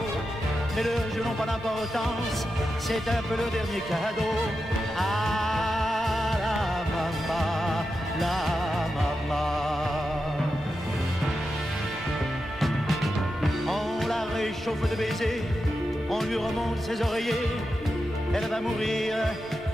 Mais leurs jeux n'ont pas d'importance, c'est un peu le dernier cadeau. Ah la maman, la maman. On la réchauffe de baisers, on lui remonte ses oreillers, elle va mourir,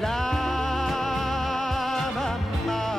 la maman.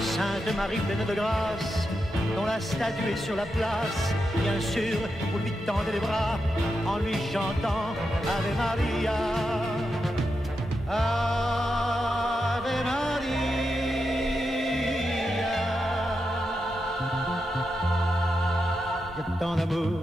Sainte Marie pleine de grâce, dont la statue est sur la place, bien sûr, vous lui tendez les bras en lui chantant Ave Maria. Ave Maria. Il y a tant d'amour,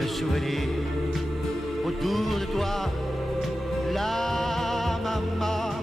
de souvenirs autour de toi, la maman.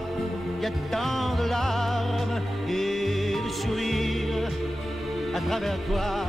Il y a tant de larmes toi,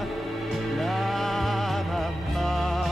la maman.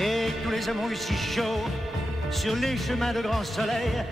Et tous les amants eu si chaud sur les chemins de grand soleil,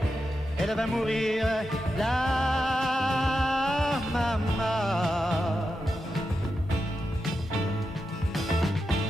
elle va mourir, la maman.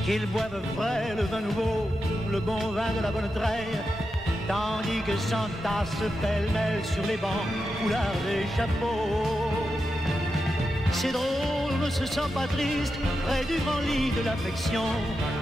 Qu'ils boivent frais le vin nouveau, le bon vin de la bonne treille, tandis que s'entassent pêle-mêle sur les bancs, couleurs des chapeaux. C'est drôle, ne se sent pas triste, près du grand lit de l'affection.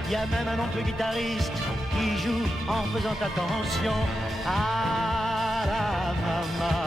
Il y a même un oncle guitariste qui joue en faisant attention à la maman,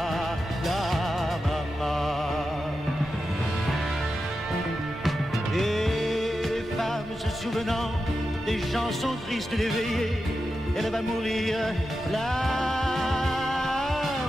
la maman. Et les femmes se souvenant des chansons tristes d'éveillé, elle va mourir, la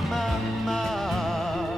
maman.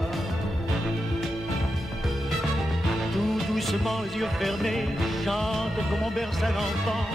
Tout doucement, les yeux fermés, chante comme on berce un enfant,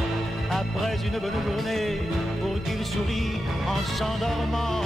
après une bonne journée, pour qu'il sourie en s'endormant.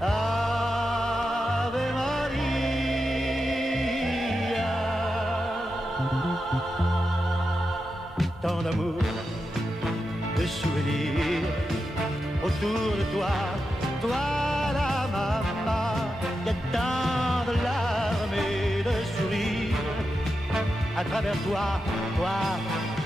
Ave autour de toi, toi la maman. Y a tant de larmes et de sourires à travers toi, toi,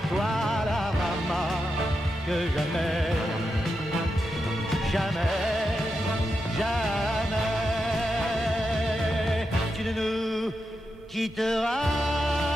toi la maman, que jamais, jamais, jamais, tu ne nous quitteras.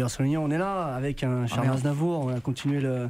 On est là avec un Charles merde. Aznavour. On a continué le,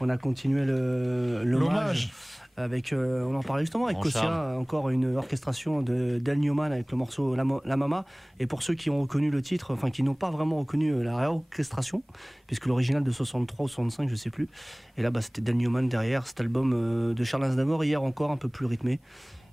on a continué le L'hommage. Avec, euh, on en parlait justement avec Kossia, Charles. encore une orchestration de Del Newman avec le morceau La, Mo- La Mama. Et pour ceux qui ont reconnu le titre, enfin qui n'ont pas vraiment reconnu euh, la réorchestration, puisque l'original de 63 ou 65, je sais plus. Et là, bah, c'était Del Newman derrière cet album euh, de Charles Aznavour, hier encore un peu plus rythmé.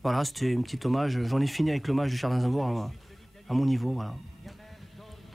Voilà, c'était un petit hommage. J'en ai fini avec l'hommage de Charles Aznavour à, à mon niveau. Voilà.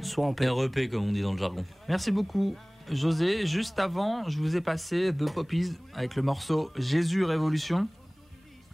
Soit en paix. REP, comme on dit dans le jargon. Merci beaucoup, José. Juste avant, je vous ai passé The Poppies avec le morceau Jésus Révolution.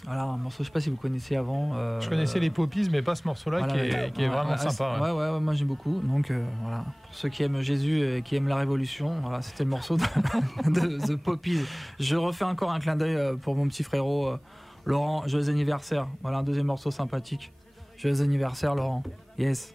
Voilà, un morceau, je sais pas si vous connaissez avant. euh, Je connaissais les Poppies, mais pas ce morceau-là voilà, qui est, qui est ouais, vraiment ouais, sympa. Ouais, ouais. ouais, ouais, moi j'aime beaucoup. Donc euh, voilà, pour ceux qui aiment Jésus et qui aiment la Révolution, voilà, c'était le morceau de, de The Poppies. Je refais encore un clin d'œil euh, pour mon petit frérot euh, Laurent. Joyeux anniversaire. Voilà un deuxième morceau sympathique. Joyeux anniversaire, Laurent. Yes.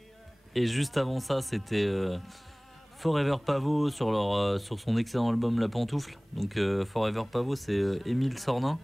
Et juste avant ça, c'était euh, Forever Pavot sur, leur, euh, sur son excellent album La Pantoufle. Donc euh, Forever Pavot, c'est euh, Émile Sornin.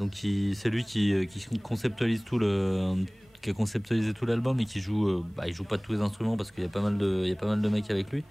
Donc c'est lui qui, qui conceptualise tout le qui a conceptualisé tout l'album et qui joue euh, bah, il joue pas tous les instruments parce qu'il y a pas mal de il y a pas mal de mecs avec lui.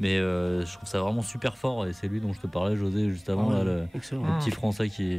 Mais euh, je trouve ça vraiment super fort et c'est lui dont je te parlais José juste avant Ah ouais, là, le, petit français qui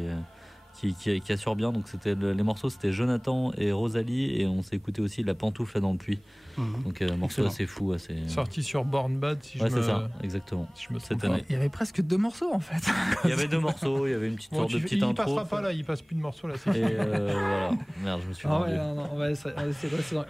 qui, qui, qui assure bien. Donc c'était le- les morceaux c'était Jonathan et Rosalie et on s'est écouté aussi La Pantoufle dans le puits Mhm. donc euh, morceau Excellent. assez fou assez Sorti sur Born Bad, si ouais je me... c'est ça exactement si je me cette année Il y avait presque deux morceaux en fait. il y avait deux morceaux il y avait une petite Bon, sorte tu de fais- petite il intro passera pas là, il passe plus de morceaux là. c'est et fini. euh, voilà. merde, je me suis Ah vendu. ouais, non, non, on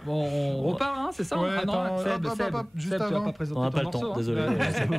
Bon, repart, hein, c'est ça Ouais, Ah non, Seb, Seb, juste Seb, tu vas avant. pas présenter On n'a pas le temps, morceau, hein.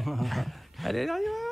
Allez,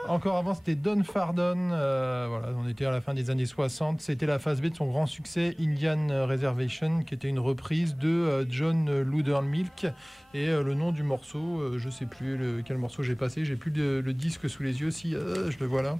Encore avant, c'était Don Fardon. euh, voilà, on était à la fin des années 60. C'était la phase B de son grand succès, Indian Reservation, qui était une reprise de euh, John Loudermilk. Et euh, le nom du morceau, euh, je sais plus le- quel morceau j'ai passé. J'ai plus le, le disque sous les yeux. Si, je le vois là.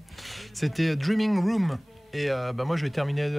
C'était Dreaming Room. Et bah, moi, je vais terminer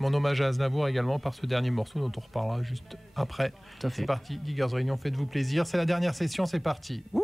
mon hommage à Aznavour également par ce dernier morceau dont on reparlera juste après. C'est parti, Giggers Réunion, faites-vous plaisir. C'est la dernière session, c'est parti. Il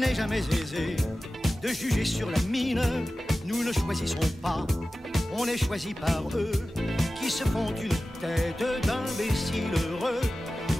n'est jamais aisé de juger sur la mine. Nous ne choisissons pas, on est choisi par eux qui se font une tête d'imbéciles heureux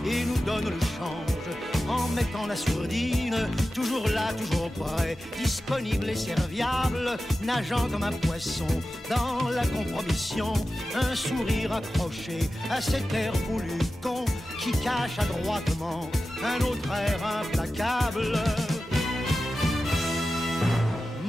et nous donnent le change en mettant la sourdine. Toujours là, toujours prêt, disponible et serviable, nageant comme un poisson dans la compromission. Un sourire accroché à cet air voulu con qui cache adroitement un autre air implacable.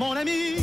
Mon ami,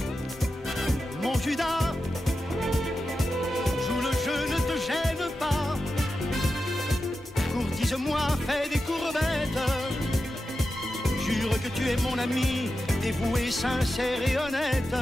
mon Judas, joue le jeu, ne te gêne pas. Courtise-moi, fais des courbettes. Jure que tu es mon ami, dévoué, sincère et honnête.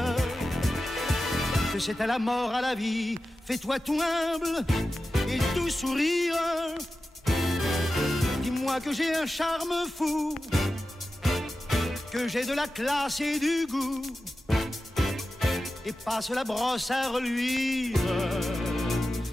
Que c'est à la mort, à la vie, fais-toi tout humble et tout sourire. Dis-moi que j'ai un charme fou, j'ai de la classe et du goût, et passe la brosse à reluire.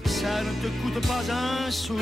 Ça ne te coûte pas un sou.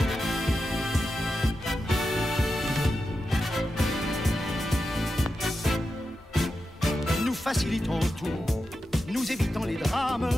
Nous facilitons tout, nous évitons les drames.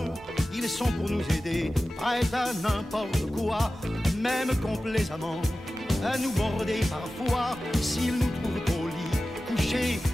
Ils sont pour nous aider, prêts à n'importe quoi, même complaisamment, à nous border parfois s'ils nous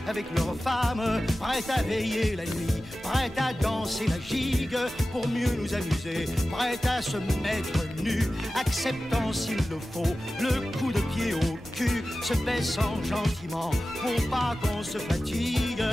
avec leurs femmes, prêts à veiller la nuit, prêts à danser la gigue pour mieux nous amuser, prêts à se mettre nus, acceptant s'il le faut le coup de pied au cul, se baissant gentiment pour pas qu'on se fatigue.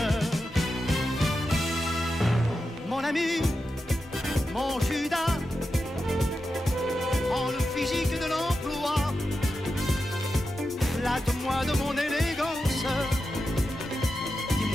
Mon ami, mon Judas, en le physique de l'emploi, flatte-moi de mon élégance.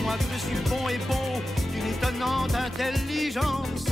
Dis-moi que je suis bon et beau d'une étonnante intelligence.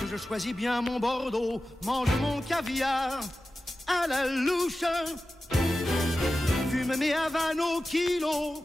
Que je choisis bien mon Bordeaux, mange mon caviar à la louche, fume mes havanes au kilo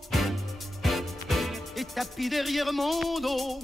et tapis derrière mon dos.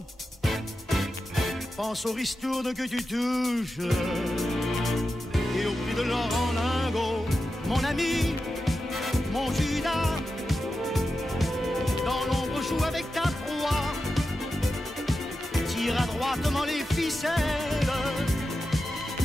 Pense aux ristournes que tu touches et au prix de l'or en lingots. Mon ami, mon Judas, l'ombre joue avec ta proie. Tire à droitement les ficelles.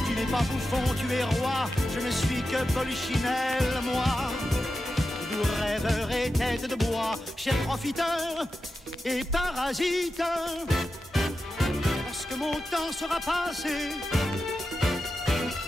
Tu n'es pas bouffon, tu es roi. Je ne suis que polichinelle, moi. Doux rêveur et tête de bois, cher profiteur et parasite. Lorsque mon temps sera passé,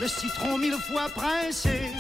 le citron mille fois pressé,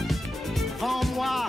vends-moi,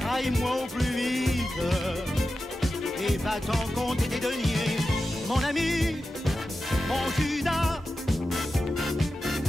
traille-moi au plus vite, et va-t'en compter tes deniers, mon ami, mon Judas,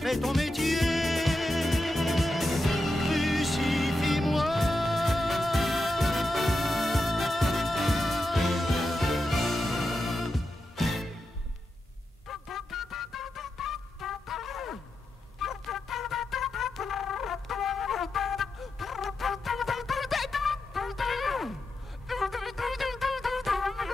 fais ton métier,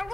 Thank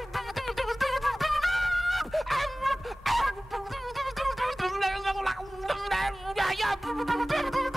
you.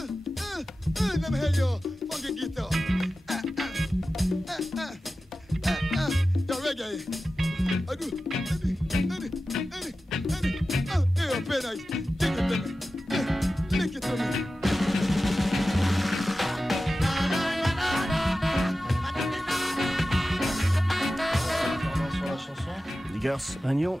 Diggers, Agnon.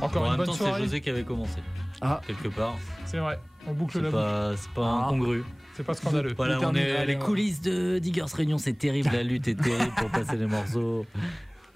Encore en une même bonne temps, c'est soirée. José qui avait commencé. Ah. Quelque part. C'est vrai, on boucle C'est la pas, c'est pas Ah. incongru. C'est pas scandaleux. Voilà, on est à les coulisses de Diggers Réunion, c'est terrible, la lutte est terrible pour passer les morceaux.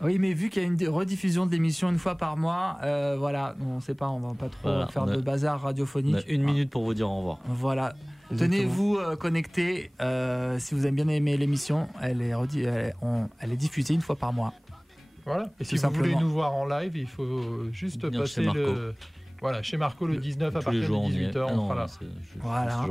Oui, mais vu qu'il y a une rediffusion de l'émission une fois par mois, euh, voilà, on sait pas, on va pas trop Voilà, faire on a- de bazar On a radiophonique. une minute pour vous dire au revoir. Voilà. Tenez-vous euh, connectés euh, si vous avez bien aimé l'émission. Elle est, redi- elle, est- on- elle est diffusée une fois par mois. Voilà. Et si vous voulez nous voir en live, il faut juste passer chez Marco. le. Voilà, chez Marco le 19 à partir jours, de on y est. 18h, Ah on non, sera là. je- Voilà.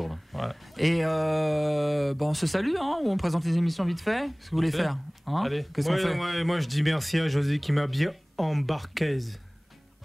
là. Et euh, bon, on se salue, hein, ou on présente les émissions vite fait? Ce que vous voulez fait. faire hein? Allez. Qu'est-ce qu'on Ouais, fait? ouais, moi je dis merci à José qui m'a bien embarqué.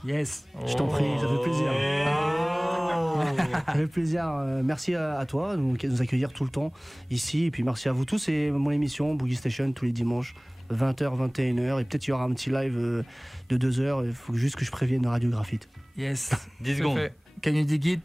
Yes. Je t'en prie, ça fait plaisir. Oh. Ça fait plaisir. euh, merci à, toi de nous, accueillir tout le temps ici. Et puis merci à vous tous. C'est mon émission Boogie Station tous les dimanches, 20h, 21h. Et peut-être il y aura un petit live euh, de 2h. Il faut juste que je prévienne Radio Graphite. Yes. 10 C'est secondes. Can you dig it?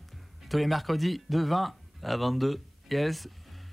Tous les mercredis de 20. À 22. Yes.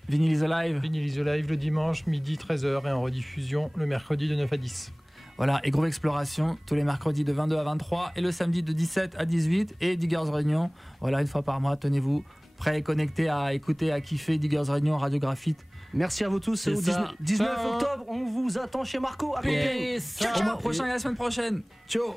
Vinyl is alive. Vinyl is Live le dimanche, midi 13h et en rediffusion le mercredi de 9 à 10. Voilà, et Groove Exploration tous les mercredis de 22 à 23 et le samedi de 17 à 18 et Diggers Réunion, voilà, une fois par mois, tenez-vous prêts et connectés à écouter, à kiffer Diggers Réunion, Radio Graphite. Merci à vous tous. C'est Au ça. 19, 19 Ciao. octobre, on vous attend chez Marco. À. Peace. Au mois prochain et la semaine prochaine. Ciao.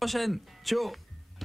Prochaine. Ciao.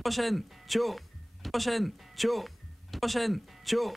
Prochaine. Ciao. Prochaine. Ciao. Prochaine. Ciao.